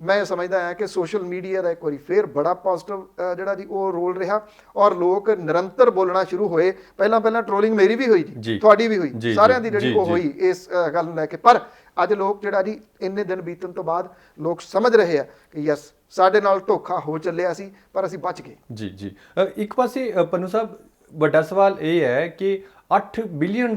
ਮੈਂ ਸਮਝਦਾ ਹਾਂ ਕਿ ਸੋਸ਼ਲ ਮੀਡੀਆ ਦਾ ਇੱਕ ਵਾਰੀ ਫੇਰ ਬੜਾ ਪੋਜ਼ਿਟਿਵ ਜਿਹੜਾ ਜੀ ਉਹ ਰੋਲ ਰਿਹਾ ਔਰ ਲੋਕ ਨਿਰੰਤਰ ਬੋਲਣਾ ਸ਼ੁਰੂ ਹੋਏ। ਪਹਿਲਾਂ ਪਹਿਲਾਂ ਟ੍ਰੋਲਿੰਗ ਮੇਰੀ ਵੀ ਹੋਈ ਜੀ। ਤੁਹਾਡੀ ਵੀ ਹੋਈ ਸਾਰਿਆਂ ਦੀ ਜਿਹੜੀ ਉਹ। ਹੋਈ ਇਸ ਗੱਲ ਨੂੰ ਲੈ ਕੇ। ਪਰ ਅੱਜ ਲੋਕ ਜਿਹੜਾ ਜੀ ਇੰਨੇ ਦਿਨ ਬੀਤਣ ਤੋਂ ਬਾਅਦ ਲੋਕ ਸਮਝ ਰਹੇ ਆ ਕਿ ਯੈਸ ਸਾਡੇ ਨਾਲ ਧੋਖਾ ਹੋ ਚੱਲਿਆ ਸੀ ਪਰ ਅਸੀਂ ਬਚ ਗਏ। ਜੀ ਜੀ। ਇੱਕ ਪਾਸੇ ਪੰਨੂ ਸਾਹਿਬ ਵੱਡਾ ਸਵਾਲ ਇਹ ਹੈ ਕਿ 8 ਬਿਲੀਅਨ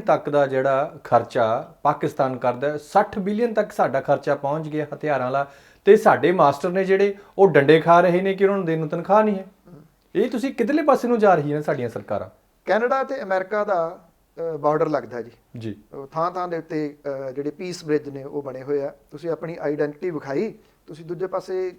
ਤੱਕ ਦਾ ਜਿਹੜਾ ਖਰਚਾ ਪਾਕਿਸਤਾਨ ਕਰਦਾ ਹੈ 60 ਬਿਲੀਅਨ ਤੱਕ ਸਾਡਾ ਖਰਚਾ ਪਹੁੰਚ ਗਿਆ ਹਥਿਆਰਾਂ ਵਾਲਾ। ਤੇ ਸਾਡੇ ਮਾਸਟਰ ਨੇ ਜਿਹੜੇ ਉਹ ਡੰਡੇ ਖਾ ਰਹੇ ਨੇ ਕਿ ਉਹਨਾਂ ਨੂੰ ਦੇਣ ਨੂੰ ਤਨਖਾਹ ਨਹੀਂ ਹੈ। ਇਹ ਤੁਸੀਂ ਕਿਧਰਲੇ ਪਾਸੇ ਨੂੰ ਜਾ ਰਹੀਆਂ ਨੇ ਸਾਡੀਆਂ ਸਰਕਾਰਾਂ? ਕੈਨੇਡਾ ਤੇ ਅਮਰੀਕਾ ਦਾ ਬਾਰਡਰ ਲੱਗਦਾ ਜੀ। ਜੀ। ਥਾਂ ਥਾਂ ਦੇ ਉੱਤੇ ਜਿਹੜੇ ਪੀਸ ਬ੍ਰਿਜ ਨੇ ਉਹ ਬਣੇ ਹੋਏ ਆ। ਤੁਸੀਂ ਆਪਣੀ ਆਈਡੈਂਟੀਟੀ ਵਿਖਾਈ ਤੁਸੀਂ ਦੂਜੇ ਪਾਸੇ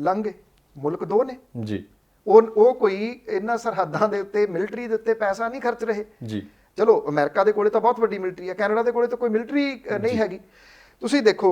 ਲੰਘ। ਗਏ ਮੁਲਕ ਦੋ ਨੇ। ਜੀ। ਉਹ ਉਹ ਕੋਈ ਇਹਨਾਂ ਸਰਹੱਦਾਂ ਦੇ ਉੱਤੇ ਮਿਲਟਰੀ ਦੇ ਉੱਤੇ ਪੈਸਾ ਨਹੀਂ ਖਰਚ ਰਹੇ। ਜੀ। ਚਲੋ ਅਮਰੀਕਾ ਦੇ ਕੋਲੇ ਤਾਂ ਬਹੁਤ ਵੱਡੀ ਮਿਲਟਰੀ ਹੈ ਕੈਨੇਡਾ ਦੇ ਕੋਲੇ ਤਾਂ ਕੋਈ ਮਿਲਟਰੀ ਨਹੀਂ ਹੈਗੀ। ਤੁਸੀਂ ਦੇਖੋ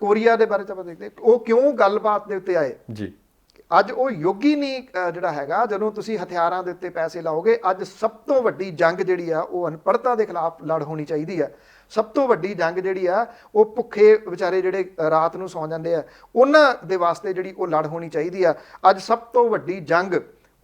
ਕੋਰੀਆ ਦੇ ਬਾਰੇ ਤਾਂ ਆਪਾਂ ਦੇਖਦੇ ਉਹ ਕਿਉਂ ਗੱਲਬਾਤ ਦੇ ਉੱਤੇ ਆਏ? ਜੀ। ਅੱਜ ਉਹ ਯੋਗੀ ਨਹੀਂ ਜਿਹੜਾ ਹੈਗਾ ਜਦੋਂ ਤੁਸੀਂ ਹਥਿਆਰਾਂ ਦੇ ਉੱਤੇ ਪੈਸੇ ਲਾਓਗੇ ਅੱਜ ਸਭ ਤੋਂ ਵੱਡੀ ਜੰਗ ਜਿਹੜੀ ਆ ਉਹ ਅਨਪੜਤਾ ਦੇ ਖਿਲਾਫ ਲੜ ਹੋਣੀ ਚਾਹੀਦੀ ਆ। ਸਭ ਤੋਂ ਵੱਡੀ ਜੰਗ ਜਿਹੜੀ ਆ ਉਹ ਭੁੱਖੇ ਵਿਚਾਰੇ ਜਿਹੜੇ ਰਾਤ ਨੂੰ ਸੌਂ ਜਾਂਦੇ ਆ ਉਹਨਾਂ ਦੇ ਵਾਸਤੇ ਜਿਹੜੀ ਉਹ ਲੜ ਹੋਣੀ ਚਾਹੀਦੀ ਆ। ਅੱਜ ਸਭ ਤੋਂ ਵੱਡੀ ਜੰਗ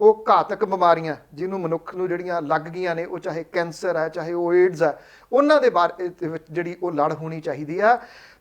ਉਹ ਘਾਤਕ ਬਿਮਾਰੀਆਂ ਜਿਹਨੂੰ ਮਨੁੱਖ ਨੂੰ ਜਿਹੜੀਆਂ ਲੱਗ ਗਈਆਂ ਨੇ, ਉਹ ਚਾਹੇ ਕੈਂਸਰ ਹੈ, ਚਾਹੇ ਉਹ ਏਡਜ਼ ਹੈ, ਉਹਨਾਂ ਦੇ ਬਾਰੇ ਵਿੱਚ ਜਿਹੜੀ ਉਹ ਲੜ ਹੋਣੀ ਚਾਹੀਦੀ ਆ।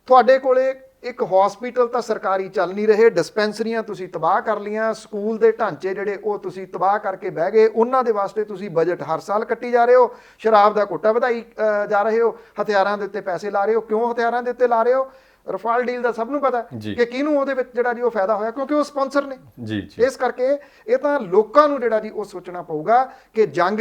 ਤੁਹਾਡੇ ਕੋਲੇ ਇੱਕ ਹਸਪੀਟਲ ਤਾਂ ਸਰਕਾਰੀ ਚੱਲ ਨਹੀਂ ਰਹੇ ਡਿਸਪੈਂਸਰੀਆਂ ਤੁਸੀਂ ਤਬਾਹ ਕਰ ਲੀਆਂ ਸਕੂਲ ਦੇ ਢਾਂਚੇ ਜਿਹੜੇ ਉਹ ਤੁਸੀਂ ਤਬਾਹ ਕਰਕੇ ਬਹਿ ਗਏ, ਉਹਨਾਂ ਦੇ ਵਾਸਤੇ ਤੁਸੀਂ ਬਜਟ ਹਰ ਸਾਲ ਕੱਟੀ ਜਾ ਰਹੇ ਹੋ, ਸ਼ਰਾਬ ਦਾ ਕੋਟਾ ਵਧਾਈ ਜਾ ਰਹੇ ਹੋ, ਹਥਿਆਰਾਂ ਦੇ ਉੱਤੇ ਪੈਸੇ ਲਾ ਰਹੇ ਹੋ, ਕਿਉਂ ਹਥਿਆਰਾਂ ਦੇ ਉੱਤੇ ਲਾ ਰਹੇ ਹੋ? ਰਫਾਲ ਡੀਲ ਦਾ ਸਭ ਨੂੰ ਪਤਾ। ਕਿ ਕਿਹਨੂੰ ਉਹਦੇ ਵਿੱਚ ਜਿਹੜਾ ਜੀ ਉਹ ਫਾਇਦਾ ਹੋਇਆ ਕਿਉਂਕਿ ਉਹ ਸਪਾਂਸਰ ਨੇ। ਜੀ ਜੀ। ਇਸ ਕਰਕੇ ਇਹ ਤਾਂ ਲੋਕਾਂ ਨੂੰ ਜਿਹੜਾ ਜੀ ਉਹ ਸੋਚਣਾ ਪਊਗਾ ਕਿ ਜੰਗ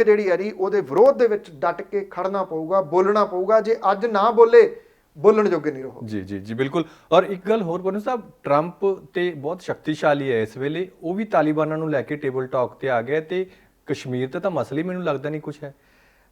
ਜਿਹੜੀ ਹੈ ਜੀ ਉਹਦੇ ਵਿਰੋਧ ਦੇ ਵਿੱਚ ਡਟ ਕੇ ਖੜਨਾ ਪਊਗਾ ਬੋਲਣਾ ਪਊਗਾ ਜੇ ਅੱਜ ਨਾ ਬੋਲੇ ਬੋਲਣ ਜੋਗੇ ਨਹੀਂ ਰਹੋ। ਜੀ ਜੀ ਜੀ ਬਿਲਕੁਲ। ਔਰ ਇੱਕ ਗੱਲ ਹੋਰ ਬਨੂ ਸਾਹਿਬ ਟਰੰਪ ਤੇ ਬਹੁਤ ਸ਼ਕਤੀਸ਼ਾਲੀ ਹੈ ਇਸ ਵੇਲੇ। ਉਹ ਵੀ ਤਾਲਿਬਾਨਾਂ ਨੂੰ ਲੈ ਕੇ ਟੇਬਲ ਟਾਕ ਤੇ ਆ ਗਿਆ ਤੇ ਕਸ਼ਮੀਰ ਤੇ ਤਾਂ ਮਸਲਾ ਮੈਨੂੰ ਲੱਗਦਾ ਨਹੀਂ ਕੁਝ ਹੈ।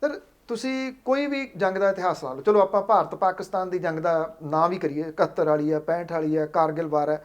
ਸਰ ਤੁਸੀਂ ਕੋਈ ਵੀ ਜੰਗ ਦਾ ਇਤਿਹਾਸ ਲਾ ਲਓ। ਚਲੋ ਆਪਾਂ ਭਾਰਤ ਪਾਕਿਸਤਾਨ ਦੀ ਜੰਗ ਦਾ ਨਾਂ ਵੀ ਕਰੀਏ। 71 ਵਾਲੀ ਹੈ 65 ਵਾਲੀ ਹੈ ਕਾਰਗਿਲ ਵਾਰ ਹੈ।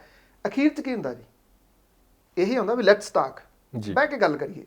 ਅਖੀਰ 'ਚ ਕੀ ਹੁੰਦਾ ਜੀ? ਇਹੀ ਹੁੰਦਾ ਵੀ ਲੈਟਸ ਟਾਕ ਜੀ। ਬਹਿ ਕੇ ਗੱਲ ਕਰੀਏ।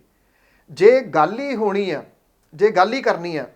ਜੇ ਗੱਲ ਹੀ ਹੋਣੀ ਆ ਜੇ ਗੱਲ ਹੀ ਕਰਨੀ ਆ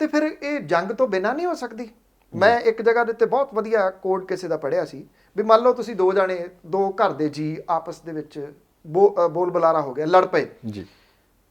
ਤੇ ਫਿਰ ਇਹ ਜੰਗ ਤੋਂ ਬਿਨਾਂ ਨਹੀਂ ਹੋ ਸਕਦੀ। ਮੈਂ ਇੱਕ ਜਗ੍ਹਾ ਦੇ ਉੱਤੇ ਬਹੁਤ ਵਧੀਆ ਕੋਡ ਕਿਸੇ ਦਾ ਪੜਿਆ ਸੀ ਵੀ ਮੰਨ ਲਓ ਤੁਸੀਂ ਦੋ ਜਾਣੇ ਦੋ ਘਰ ਦੇ ਜੀ ਆਪਸ ਦੇ ਵਿੱਚ ਬੋਲ ਬੁਲਾਰਾ ਹੋ ਗਿਆ ਲੜ ਪਏ। ਜੀ।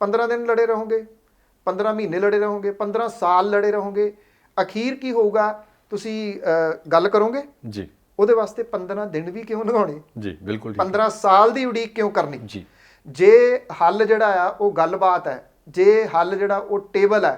15 ਦਿਨ ਲੜੇ ਰਹੋਗੇ। 15 ਮਹੀਨੇ ਲੜੇ ਰਹੋਗੇ 15 ਸਾਲ ਲੜੇ ਰਹੋਗੇ। ਅਖੀਰ ਕੀ ਹੋਊਗਾ ਤੁਸੀਂ ਗੱਲ ਕਰੋਗੇ? ਜੀ। ਉਹਦੇ ਵਾਸਤੇ 15 ਦਿਨ ਵੀ ਕਿਉਂ ਲਗਾਉਣੇ? ਜੀ ਬਿਲਕੁਲ ਠੀਕ 15 ਸਾਲ ਦੀ ਉਡੀਕ ਕਿਉਂ ਕਰਨੀ? ਜੀ। ਜੇ ਹੱਲ ਜਿਹੜਾ ਆ ਉਹ ਗੱਲਬਾਤ ਹੈ ਜੇ ਹੱਲ ਜਿਹੜਾ ਉਹ ਟੇਬਲ ਹੈ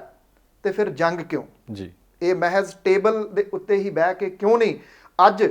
ਤੇ ਫਿਰ ਜੰਗ ਕਿਉਂ? ਜੀ। ਇਹ ਮਹਿਜ਼ ਟੇਬਲ ਦੇ ਉੱਤੇ ਹੀ ਬਹਿ ਕੇ ਕਿਉਂ ਨਹੀਂ? ਅੱਜ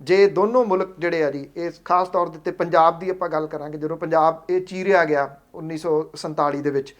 ਜੇ ਦੋਨੋਂ ਮੁਲਕ ਜਿਹੜੇ ਆ ਜੀ ਇਹ ਖਾਸ ਤੌਰ ਦੇ ਉੱਤੇ ਪੰਜਾਬ ਦੀ ਆਪਾਂ ਗੱਲ ਕਰਾਂਗੇ ਜਦੋਂ ਪੰਜਾਬ ਇਹ ਚੀਰਿਆ ਗਿਆ 1947 ਦੇ ਵਿੱਚ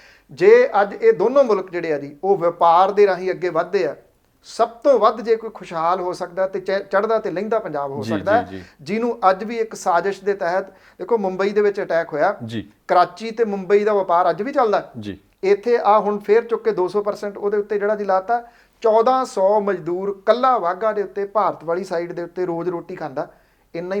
ਜੇ ਅੱਜ ਇਹ ਦੋਨੋਂ ਮੁਲਕ ਜਿਹੜੇ ਆ ਜੀ ਉਹ ਵਪਾਰ ਦੇ ਰਾਹੀਂ ਅੱਗੇ ਵਧਦੇ ਆ ਸਭ ਤੋਂ ਵੱਧ ਜੇ ਕੋਈ ਖੁਸ਼ਹਾਲ ਹੋ ਸਕਦਾ ਤੇ ਚੜਦਾ ਤੇ ਲਹਿੰਦਾ ਪੰਜਾਬ ਹੋ ਸਕਦਾ। ਜਿਹਨੂੰ ਅੱਜ ਵੀ ਇੱਕ ਸਾਜ਼ਿਸ਼ ਦੇ ਤਹਿਤ ਦੇਖੋ ਮੁੰਬਈ ਦੇ ਵਿੱਚ ਅਟੈਕ ਹੋਇਆ ਜੀ ਕਰਾਚੀ ਤੇ ਮੁੰਬਈ ਦਾ ਵਪਾਰ ਅੱਜ ਵੀ ਚੱਲਦਾ। ਜੀ ਇੱਥੇ ਆ ਹੁਣ ਫੇਰ ਚੁੱਕ ਕੇ 200% ਉਹਦੇ ਉੱਤੇ ਜਿਹੜਾ ਜੀ ਲਾਤਾ 1400 ਮਜ਼ਦੂਰ ਕੱਲਾ ਵਾਗਾ ਦੇ ਉੱਤੇ ਭਾਰਤ ਵਾਲੀ ਸਾਈਡ ਦੇ ਉੱਤੇ ਰੋਜ਼ ਰੋਟੀ ਖਾਂਦਾ ਇੰਨਾ ਹੀ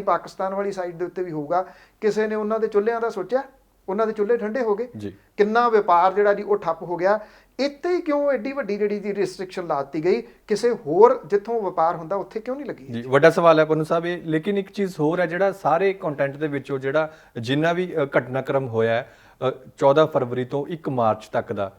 ਪਾਕਿਸਤਾਨ ਵਾਲੀ ਸਾਈਡ ਦੇ ਉੱਤੇ ਵੀ ਹੋਊਗਾ ਕਿਸੇ ਨੇ ਉਹਨਾਂ ਦੇ ਚੁੱਲ੍ਹਿਆਂ ਦਾ ਸੋਚਿਆ ਉਹਨਾਂ ਦੇ ਚੁੱਲ੍ਹੇ ਠੰਡੇ ਹੋ ਗਏ। ਕਿੰਨਾ ਵਪਾਰ ਜਿਹੜਾ ਜੀ ਉਹ ਠੱਪ ਹੋ ਗਿਆ। ਇੱਥੇ ਹੀ ਕਿਉਂ ਐਡੀ ਵੱਡੀ ਜਿਹੜੀ ਜੀ ਰੈਸਟ੍ਰਿਕਸ਼ਨ ਲਾਤੀ ਗਈ? ਕਿਸੇ ਹੋਰ ਜਿੱਥੋਂ ਵਪਾਰ ਹੁੰਦਾ ਉੱਥੇ ਕਿਉਂ ਨਹੀਂ ਲੱਗੀ ਜੀ ਵੱਡਾ ਸਵਾਲ ਹੈ ਪਨੂ ਸਾਹਿਬ ਇਹ। ਲੇਕਿਨ ਇੱਕ ਚੀਜ਼ ਹੋਰ ਹੈ ਜਿਹੜਾ ਸਾਰੇ ਕੰਟੈਂਟ ਦੇ ਵਿੱਚੋਂ ਜਿਹੜਾ ਜਿੰਨਾ ਵੀ ਘਟਨਾਕ੍ਰਮ ਹੋਇਆ ਹੈ, ਅ, 14 ਫਰਵਰੀ ਤੋਂ 1 ਮਾਰਚ ਤੱਕ ਦਾ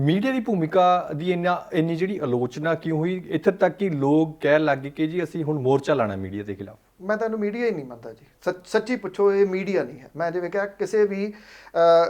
ਮੀਡੀਆ ਦੀ ਭੂਮਿਕਾ ਦੀ ਇੰਨਾ, ਇੰਨੀ ਜਿਹੜੀ ਆਲੋਚਨਾ ਕਿਉਂ ਹੋਈ? ਇੱਥੇ ਤੱਕ ਕਿ ਲੋਕ ਕਹਿਣ ਲੱਗੇ ਕਿ ਜੀ ਅਸੀਂ ਹੁਣ ਮੋਰਚਾ ਲਾਣਾ ਮੀਡੀਆ ਦੇ ਖਿਲਾਫ। ਮੈਂ ਤੁਹਾਨੂੰ ਮੀਡੀਆ ਹੀ ਨਹੀਂ ਮੰਨਦਾ ਜੀ। ਸੱਚ- ਸੱਚੀ ਪੁੱਛੋ, ਇਹ ਮੀਡੀਆ ਨਹੀਂ ਹੈ। ਮੈਂ ਜਿਵੇਂ ਕਿਹਾ, ਕਿਸੇ ਵੀ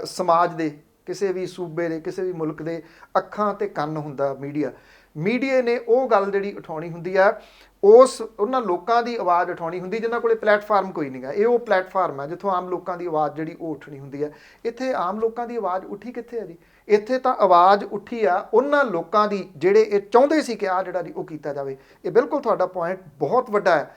ਸਮਾਜ ਦੇ, ਕਿਸੇ ਵੀ ਸੂਬੇ ਦੇ, ਕਿਸੇ ਵੀ ਮੁਲਕ ਦੇ ਅੱਖਾਂ ਤੇ ਕੰਨ ਹੁੰਦਾ ਮੀਡੀਆ। ਮੀਡੀਆ ਨੇ ਉਹ ਗੱਲ ਜਿਹੜੀ ਉਠਾਉਣੀ ਹੁੰਦੀ ਆ, ਉਸ, ਉਹਨਾਂ ਲੋਕਾਂ ਦੀ ਆਵਾਜ਼ ਉਠਾਉਣੀ ਹੁੰਦੀ, ਜਿਨ੍ਹਾਂ ਕੋਲੇ ਪਲੇਟਫਾਰਮ ਕੋਈ ਨਹੀਂਗਾ ਇਹ ਉਹ ਪਲੇਟਫਾਰਮ ਹੈ ਜਿੱਥੋਂ ਆਮ ਲੋਕਾਂ ਦੀ ਆਵਾਜ਼ ਜਿਹੜੀ ਉਹ ਉੱਠਣੀ ਹੁੰਦੀ ਹੈ ਇੱਥੇ ਆਮ ਲੋਕਾਂ ਦੀ ਆਵਾਜ਼ ਉੱਠੀ ਕਿੱਥੇ ਹੈ ਜੀ? ਇੱਥੇ ਤਾਂ ਆਵਾਜ਼ ਉੱਠੀ ਆ ਉਹਨਾਂ ਲੋਕਾਂ ਦੀ ਜਿਹੜੇ ਇਹ ਚਾਹੁੰਦੇ ਸੀ ਕਿ ਆ ਜਿਹੜਾ ਉਹ ਕੀਤਾ ਜਾਵੇ। ਇਹ ਬਿਲਕੁਲ ਤੁਹਾਡਾ ਪੁਆਇੰਟ ਬਹੁਤ ਵੱਡਾ ਹੈ।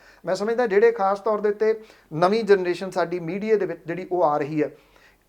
ਮੈਂ ਸਮਝਦਾ ਜਿਹੜੇ ਖਾਸ ਤੌਰ ਦੇ ਉੱਤੇ ਨਵੀਂ ਜਨਰੇਸ਼ਨ ਸਾਡੀ ਮੀਡੀਆ ਦੇ ਵਿੱਚ ਜਿਹੜੀ ਉਹ ਆ ਰਹੀ ਹੈ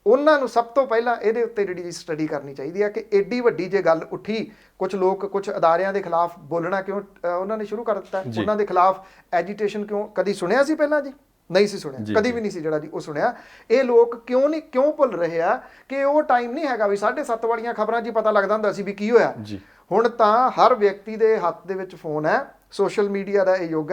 ਉਹਨਾਂ ਨੂੰ ਸਭ ਤੋਂ ਪਹਿਲਾਂ ਇਹਦੇ ਉੱਤੇ ਜਿਹੜੀ ਸਟੱਡੀ ਕਰਨੀ ਚਾਹੀਦੀ ਹੈ ਕਿ ਐਡੀ ਵੱਡੀ ਜੇ ਗੱਲ ਉੱਠੀ ਕੁਝ ਲੋਕ ਕੁਝ ਅਦਾਰਿਆਂ ਦੇ ਖਿਲਾਫ ਬੋਲਣਾ ਕਿਉਂ ਉਹਨਾਂ ਨੇ ਸ਼ੁਰੂ ਕਰ ਦਿੱਤਾ। ਉਹਨਾਂ ਦੇ ਖਿਲਾਫ ਐਜੀਟੇਸ਼ਨ ਕਿਉਂ? ਕਦੀ ਸੁਣਿਆ ਸੀ ਪਹਿਲਾਂ ਜੀ? ਨਹੀਂ ਸੀ ਸੁਣਿਆ ਕਦੀ। ਵੀ ਨਹੀਂ ਸੀ ਜਿਹੜਾ ਜੀ ਉਹ ਸੁਣਿਆ। ਇਹ ਲੋਕ ਕਿਉਂ ਨਹੀਂ ਕਿਉਂ ਭੁੱਲ ਰਹੇ ਆ ਕਿ ਉਹ ਟਾਈਮ ਨਹੀਂ ਹੈਗਾ ਵੀ 7:30 ਵਾਲੀਆਂ ਖਬਰਾਂ 'ਚ ਹੀ ਪਤਾ ਲੱਗਦਾ ਹੁੰਦਾ ਸੀ ਵੀ ਕੀ ਹੋਇਆ। ਜੀ। ਹੁਣ ਤਾਂ ਹਰ ਵਿਅਕਤੀ ਦੇ ਹੱਥ ਦੇ ਵਿੱਚ ਫੋਨ ਹੈ ਸੋਸ਼ਲ ਮੀਡੀਆ ਦਾ ਇਹ ਯੁੱਗ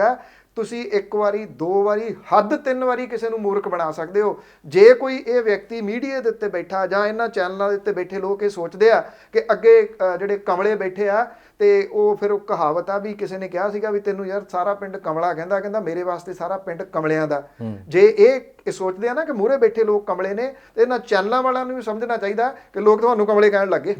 ਹੈ। ਤੁਸੀਂ ਇੱਕ ਵਾਰੀ ਦੋ ਵਾਰੀ ਹੱਦ ਤਿੰਨ ਵਾਰੀ ਕਿਸੇ ਨੂੰ ਮੂਰਖ ਬਣਾ ਸਕਦੇ ਹੋ। ਜੇ ਕੋਈ ਇਹ ਵਿਅਕਤੀ ਮੀਡੀਆ ਦੇ ਉੱਤੇ ਬੈਠਾ ਜਾਂ ਇਹਨਾਂ ਚੈਨਲਾਂ ਦੇ ਉੱਤੇ ਬੈਠੇ ਲੋਕ ਇਹ ਸੋਚਦੇ ਆ ਕਿ ਅੱਗੇ ਜਿਹੜੇ ਕਮਲੇ ਬੈਠੇ ਆ ਤੇ ਉਹ ਫਿਰ ਉਹ ਕਹਾਵਤ ਆ ਵੀ ਕਿਸੇ ਨੇ ਕਿਹਾ ਸੀਗਾ ਵੀ ਤੈਨੂੰ ਯਾਰ ਸਾਰਾ ਪਿੰਡ ਕਮਲਾ ਕਹਿੰਦਾ ਕਹਿੰਦਾ ਮੇਰੇ ਵਾਸਤੇ ਸਾਰਾ ਪਿੰਡ ਕਮਲਿਆਂ ਦਾ। ਜੇ ਇਹ ਇਹ ਸੋਚਦੇ ਆ ਨਾ ਕਿ ਮੂਹਰੇ ਬੈਠੇ ਲੋਕ ਕਮਲੇ ਨੇ ਤੇ ਇਹਨਾਂ ਚੈਨਲਾਂ ਵਾਲਿਆਂ ਨੂੰ ਵੀ ਸਮਝਣਾ ਚਾਹੀਦਾ ਕਿ ਲੋਕ ਤੁਹਾਨੂੰ ਕਮਲੇ ਕਹਿਣ ਲੱਗੇ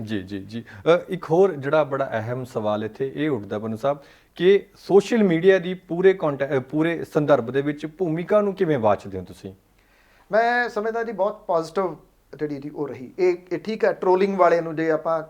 ਜੀ ਜੀ ਜੀ। ਇੱਕ ਹੋਰ ਜਿਹੜਾ ਬੜਾ ਅਹਿਮ ਸਵਾਲ ਇੱਥੇ ਇਹ ਉੱਠਦਾ ਬਨੂ ਸਾਹਿਬ ਕਿ ਸੋਸ਼ਲ ਮੀਡੀਆ ਦੀ ਪੂਰੇ ਪੂਰੇ ਸੰਦਰਭ ਦੇ ਵਿੱਚ ਭੂਮਿਕਾ ਨੂੰ ਕਿਵੇਂ ਵਾਚਦੇ ਹੋ ਤੁਸੀਂ ਮੈਂ ਸਮਝਦਾ ਜੀ ਬਹੁਤ ਪੋਜ਼ਿਟਿਵ ਜਿਹੜੀ ਜੀ ਉਹ ਰਹੀ ਇਹ ਇਹ ਠੀਕ ਹੈ ਟ੍ਰੋਲਿੰਗ ਵਾਲੇ ਨੂੰ ਜੇ ਆਪਾਂ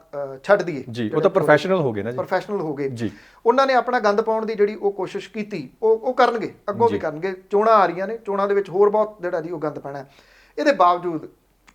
ਛੱਡ ਦਈਏ ਜੀ ਉਹ ਤਾਂ ਪ੍ਰੋਫੈਸ਼ਨਲ ਹੋ ਗਏ ਨਾ ਜੀ ਪ੍ਰੋਫੈਸ਼ਨਲ ਹੋ ਗਏ ਜੀ। ਉਹਨਾਂ ਨੇ ਆਪਣਾ ਗੰਦ ਪਾਉਣ ਦੀ ਜਿਹੜੀ ਉਹ ਕੋਸ਼ਿਸ਼ ਕੀਤੀ ਉਹ ਉਹ ਕਰਨਗੇ ਅੱਗੋਂ ਵੀ। ਕਰਨਗੇ ਚੋਣਾਂ ਆ ਰਹੀਆਂ ਨੇ ਚੋਣਾਂ ਦੇ ਵਿੱਚ ਹੋਰ ਬਹੁਤ ਜਿਹੜਾ ਜੀ ਉਹ ਗੰਦ ਪੈਣਾ। ਇਹਦੇ ਬਾਵਜੂਦ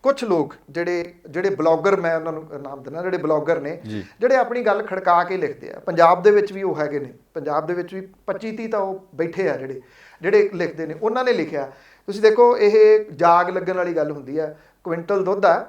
ਕੁਝ ਲੋਕ ਜਿਹੜੇ ਜਿਹੜੇ ਬਲੌਗਰ ਮੈਂ ਉਹਨਾਂ ਨੂੰ ਨਾਮ ਦਿੰਦਾ ਜਿਹੜੇ ਬਲੌਗਰ ਨੇ। ਜਿਹੜੇ ਆਪਣੀ ਗੱਲ ਖੜਕਾ ਕੇ ਲਿਖਦੇ ਆ। ਪੰਜਾਬ ਦੇ ਵਿੱਚ ਵੀ ਉਹ ਹੈਗੇ ਨੇ। ਪੰਜਾਬ ਦੇ ਵਿੱਚ ਵੀ 25 30 ਤਾਂ ਉਹ ਬੈਠੇ ਆ ਜਿਹੜੇ ਜਿਹੜੇ ਲਿਖਦੇ ਨੇ। ਉਹਨਾਂ ਨੇ ਲਿਖਿਆ। ਤੁਸੀਂ ਦੇਖੋ ਇਹ ਜਾਗ ਲੱਗਣ ਵਾਲੀ ਗੱਲ ਹੁੰਦੀ ਹੈ ਕੁਇੰਟਲ ਦੁੱਧ ਆ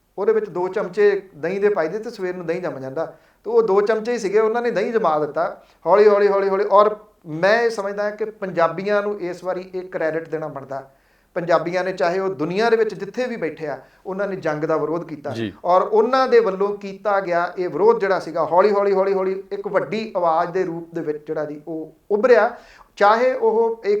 ਉਹਦੇ ਵਿੱਚ ਦੋ ਚਮਚੇ ਦਹੀਂ ਦੇ ਪਾਈ ਦੇ ਤੇ ਸਵੇਰ ਨੂੰ ਦਹੀਂ ਜੰਮ ਜਾਂਦਾ। ਤੇ ਉਹ ਦੋ ਚਮਚੇ ਹੀ ਸੀਗੇ ਉਹਨਾਂ ਨੇ ਦਹੀਂ ਜਮਾ ਦਿੱਤਾ। ਹੌਲੀ ਹੌਲੀ ਹੌਲੀ ਹੌਲੀ ਔਰ ਮੈਂ ਇਹ ਸਮਝਦਾ ਕਿ ਪੰਜਾਬੀਆਂ ਨੂੰ ਇਸ ਵਾਰੀ ਇਹ ਕ੍ਰੈਡਿਟ ਦੇਣਾ ਬਣਦਾ। ਪੰਜਾਬੀਆਂ ਨੇ ਚਾਹੇ ਉਹ ਦੁਨੀਆ ਦੇ ਵਿੱਚ ਜਿੱਥੇ ਵੀ ਬੈਠੇ ਆ ਉਹਨਾਂ ਨੇ ਜੰਗ ਦਾ ਵਿਰੋਧ ਕੀਤਾ। ਔਰ ਉਹਨਾਂ ਦੇ ਵੱਲੋਂ ਕੀਤਾ ਗਿਆ ਇਹ ਵਿਰੋਧ ਜਿਹੜਾ ਸੀਗਾ ਹੌਲੀ ਹੌਲੀ ਹੌਲੀ ਹੌਲੀ ਇੱਕ ਵੱਡੀ ਆਵਾਜ਼ ਦੇ ਰੂਪ ਦੇ ਵਿੱਚ ਜਿਹੜਾ ਜੀ ਉਹ ਉੱਭਰਿਆ। ਚਾਹੇ ਉਹ ਇਹ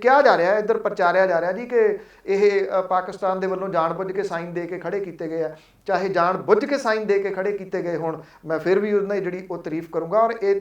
ਕਿਹਾ ਜਾ ਰਿਹਾ ਇੱਧਰ ਪ੍ਰਚਾਰਿਆ ਜਾ ਰਿਹਾ ਜੀ ਕਿ ਇਹ ਪਾਕਿਸਤਾਨ ਦੇ ਵੱਲੋਂ ਜਾਣਬੁੱਝ ਕੇ ਸਾਈਨ ਦੇ ਕੇ ਖੜੇ ਕੀਤੇ ਗਏ ਆ। ਚਾਹੇ ਜਾਣਬੁੱਝ ਕੇ ਸਾਈਨ ਦੇ ਕੇ ਖੜੇ ਕੀਤੇ ਗਏ ਹੁਣ ਮੈਂ ਫਿਰ ਵੀ ਉਹਨਾਂ ਦੀ ਜਿਹੜੀ ਉਹ ਤਾਰੀਫ ਕਰੂੰਗਾ। ਔਰ ਇਹ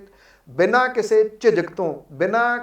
ਬਿਨਾਂ ਕਿਸੇ ਝਿਜਕ ਤੋਂ ਬਿਨਾਂ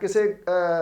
ਕਿਸੇ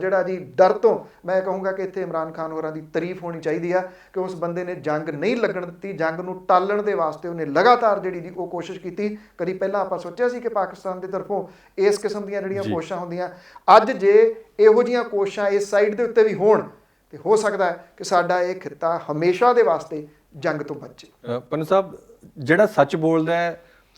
ਜਿਹੜਾ ਜੀ ਡਰ ਤੋਂ ਮੈਂ ਕਹੂੰਗਾ ਕਿ ਇੱਥੇ ਇਮਰਾਨ ਖਾਨ ਹੋਰਾਂ ਦੀ ਤਾਰੀਫ ਹੋਣੀ ਚਾਹੀਦੀ ਆ ਕਿ ਉਸ ਬੰਦੇ ਨੇ ਜੰਗ ਨਹੀਂ ਲੱਗਣ ਦਿੱਤੀ ਜੰਗ ਨੂੰ ਟਾਲਣ ਦੇ ਵਾਸਤੇ ਉਹਨੇ ਲਗਾਤਾਰ ਜਿਹੜੀ ਜੀ ਉਹ ਕੋਸ਼ਿਸ਼ ਕੀਤੀ ਕਦੀ ਪਹਿਲਾਂ ਆਪਾਂ ਸੋਚਿਆ ਸੀ ਕਿ ਪਾਕਿਸਤਾਨ ਦੀ ਤਰਫੋਂ ਇਸ ਕਿਸਮ ਦੀਆਂ ਜਿਹੜੀਆਂ। ਕੋਸ਼ਿਸ਼ਾਂ ਹੁੰਦੀਆਂ ਅੱਜ ਜੇ ਇਹੋ ਜੀਆਂ ਕੋਸ਼ਿਸ਼ਾਂ ਇਸ ਸਾਈਡ ਦੇ ਉੱਤੇ ਵੀ ਹੋਣ ਤੇ ਹੋ ਸਕਦਾ ਹੈ ਕਿ ਸਾਡਾ ਇਹ ਖਿੱਤਾ ਹਮੇਸ਼ਾ ਦੇ ਵਾਸਤੇ ਜੰਗ ਤੋਂ ਬਚੇ ਪੰਨੂ ਸਾਹਿਬ ਜਿਹੜਾ ਸੱਚ ਬੋਲਦਾ ਹੈ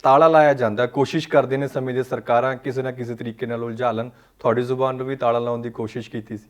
ਤਾਲਾ ਲਾਇਆ ਜਾਂਦਾ ਕੋਸ਼ਿਸ਼ ਕਰਦੇ ਨੇ ਸਮੇਂ ਦੇ ਸਰਕਾਰਾਂ ਕਿਸੇ ਨਾ ਕਿਸੇ ਤਰੀਕੇ ਨਾਲ ਉਲਝਾ ਲੈਣ ਤੁਹਾਡੀ ਜ਼ੁਬਾਨ ਨੂੰ ਵੀ ਤਾਲਾ ਲਾਉਣ ਦੀ ਕੋਸ਼ਿਸ਼ ਕੀਤੀ ਸੀ।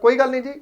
ਕੋਈ ਗੱਲ ਨਹੀਂ ਜੀ।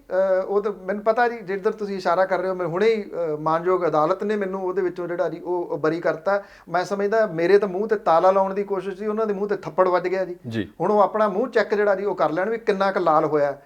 ਉਹ ਤਾਂ ਮੈਨੂੰ ਪਤਾ ਜੀ ਜਿੱਧਰ ਤੁਸੀਂ ਇਸ਼ਾਰਾ ਕਰ ਰਹੇ ਹੋ ਮੈਂ ਹੁਣੇ ਹੀ ਮਾਨਯੋਗ ਅਦਾਲਤ ਨੇ ਮੈਨੂੰ ਉਹਦੇ ਵਿੱਚੋਂ ਜਿਹੜਾ ਜੀ ਉਹ ਬਰੀ ਕਰਤਾ। ਮੈਂ ਸਮਝਦਾ ਮੇਰੇ ਤਾਂ ਮੂੰਹ ਤੇ ਤਾਲਾ ਲਾਉਣ ਦੀ ਕੋਸ਼ਿਸ਼ ਸੀ ਉਹਨਾਂ ਦੇ ਮੂੰਹ ਤੇ ਥੱਪੜ ਵੱਜ ਗਿਆ ਜੀ। ਹੁਣ ਉਹ ਆਪਣਾ ਮੂੰਹ ਚੈੱਕ ਜਿਹੜਾ ਜੀ ਉਹ ਕਰ ਲੈਣ ਵੀ ਕਿੰਨਾ ਕੁ ਲਾਲ ਹੋਇਆ।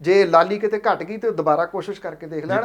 ਜੇ ਲਾਲੀ ਕਿਤੇ ਘਟ ਗਈ ਤੇ ਦੁਬਾਰਾ ਕੋਸ਼ਿਸ਼ ਕਰਕੇ ਦੇਖ ਲੈਣ।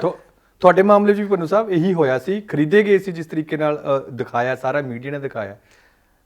ਤੁਹਾਡੇ ਮਾਮਲੇ 'ਚ ਵੀ ਪੰਨੂ ਸਾਹਿਬ ਇਹੀ ਹੋਇਆ ਸੀ, ਖਰੀਦੇ ਗਏ ਸੀ ਜਿਸ ਤਰੀਕੇ ਨਾਲ ਦਿਖਾਇਆ, ਸਾਰਾ ਮੀਡੀਆ ਨੇ ਦਿਖਾਇਆ।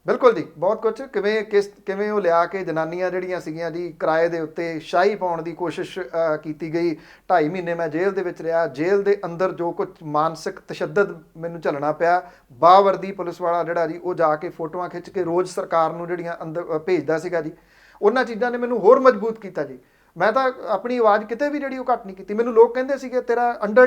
ਬਿਲਕੁਲ ਜੀ, ਬਹੁਤ ਕੁਝ ਕਿਵੇਂ ਕਿਸ, ਕਿਵੇਂ ਉਹ ਲਿਆ ਕੇ ਜਨਾਨੀਆਂ ਜਿਹੜੀਆਂ ਸੀਗੀਆਂ ਜੀ, ਕਿਰਾਏ ਦੇ ਉੱਤੇ ਸ਼ਾਹੀ ਪਾਉਣ ਦੀ ਕੋਸ਼ਿਸ਼ ਕੀਤੀ ਗਈ। 2.5 ਮਹੀਨੇ ਮੈਂ ਜੇਲ੍ਹ ਦੇ ਵਿੱਚ ਰਿਹਾ, ਜੇਲ੍ਹ ਦੇ ਅੰਦਰ ਜੋ ਕੁਝ ਮਾਨਸਿਕ ਤਸ਼ੱਦਦ ਮੈਨੂੰ ਝੱਲਣਾ ਪਿਆ, ਬਾਵਰਦੀ ਪੁਲਿਸ ਵਾਲਾ ਜਿਹੜਾ ਜੀ, ਉਹ ਜਾ ਕੇ ਫੋਟੋਆਂ ਖਿੱਚ ਕੇ ਰੋਜ਼ ਸਰਕਾਰ ਨੂੰ ਜਿਹੜੀਆਂ ਅੰਦਰ ਭੇਜਦਾ ਸੀਗਾ ਜੀ, ਉਹਨਾਂ ਚੀਜ਼ਾਂ ਨੇ ਮੈਨੂੰ ਹੋਰ ਮਜ਼ਬੂਤ ਕੀਤਾ ਜੀ। ਮੈਂ ਤਾਂ ਆਪਣੀ ਆਵਾਜ਼ ਕਿਤੇ ਵੀ ਜਿਹੜੀ ਉਹ ਘੱਟ ਨਹੀਂ ਕੀਤੀ। ਮੈਨੂੰ ਲੋਕ ਕਹਿੰਦੇ ਸੀਗੇ ਤੇਰਾ ਅੰਡਰ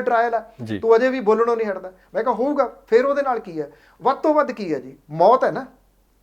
ਟ੍ਰਾਇਲ ਆ ਜੀ। ਤੂੰ ਅਜੇ ਵੀ ਬੋਲਣੋਂ ਨਹੀਂ ਹਟਦਾ। ਮੈਂ ਕਿਹਾ ਹੋਊਗਾ ਫਿਰ ਉਹਦੇ ਨਾਲ ਕੀ ਹੈ? ਵੱਧ ਤੋਂ ਵੱਧ ਕੀ ਹੈ ਜੀ? ਮੌਤ ਹੈ ਨਾ।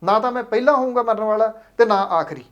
ਨਾ ਤਾਂ ਮੈਂ ਪਹਿਲਾਂ ਹੋਊਂਗਾ ਮਰਨ ਵਾਲਾ ਤੇ ਨਾ ਆਖਰੀ।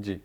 ਜੀ।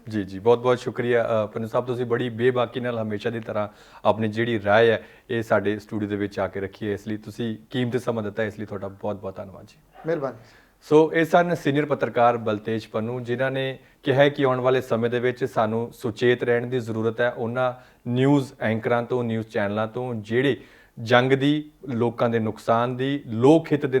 ਜੀ ਜੀ। ਬਹੁਤ ਬਹੁਤ ਸ਼ੁਕਰੀਆ ਪੰਨੂ ਸਾਹਿਬ। ਤੁਸੀਂ ਬੜੀ ਬੇਬਾਕੀ ਨਾਲ ਹਮੇਸ਼ਾ ਦੀ ਤਰ੍ਹਾਂ ਆਪਣੀ ਜਿਹੜੀ ਰਾਏ ਹੈ ਇਹ ਸਾਡੇ ਸਟੂਡੀਓ ਦੇ ਵਿੱਚ ਆ ਕੇ ਰੱਖੀ ਹੈ। ਇਸ ਲਈ ਤੁਸੀਂ ਕੀਮਤੀ ਸਮਾਂ ਦਿੱਤਾ ਇਸ ਲਈ ਤੁਹਾਡਾ ਬਹੁਤ ਬਹੁਤ ਧੰਨਵਾਦ ਜੀ। ਮਿਹਰਬਾਨੀ। ਸੋ ਇਹ ਸਨ ਸੀਨੀਅਰ ਪੱਤਰਕਾਰ ਬਲਤੇਜ ਪੰਨੂ, ਜਿਨ੍ਹਾਂ ਨੇ ਕਿਹਾ ਕਿ ਆਉਣ ਵਾਲੇ ਸਮੇਂ ਦੇ ਵਿੱਚ ਸਾਨੂੰ ਸੁਚੇਤ ਰਹਿਣ ਦੀ ਜ਼ਰੂਰਤ ਹੈ ਉਹਨਾਂ ਨਿਊਜ਼ ਐਂਕਰਾਂ ਤੋਂ, ਨਿਊਜ਼ ਚੈਨਲਾਂ ਤੋਂ, ਜਿਹੜੇ ਜੰਗ ਦੀ, ਲੋਕਾਂ ਦੇ ਨੁਕਸਾਨ ਦੀ, ਲੋਕ ਹਿੱਤ ਦੇ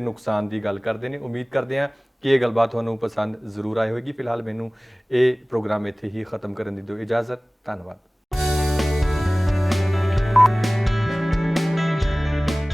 ਨੁਕਸਾਨ ਦੀ ਗੱਲ ਕਰਦੇ ਨੇ। ਉਮੀਦ ਕਰਦੇ ਹਾਂ ਕਿ ਇਹ ਗੱਲਬਾਤ ਤੁਹਾਨੂੰ ਪਸੰਦ ਜ਼ਰੂਰ ਆਈ ਹੋਵੇਗੀ। ਫਿਲਹਾਲ ਮੈਨੂੰ ਇਹ ਪ੍ਰੋਗਰਾਮ ਇੱਥੇ ਹੀ ਖਤਮ ਕਰਨ ਦੀ ਦਿਓ ਇਜਾਜ਼ਤ। ਧੰਨਵਾਦ।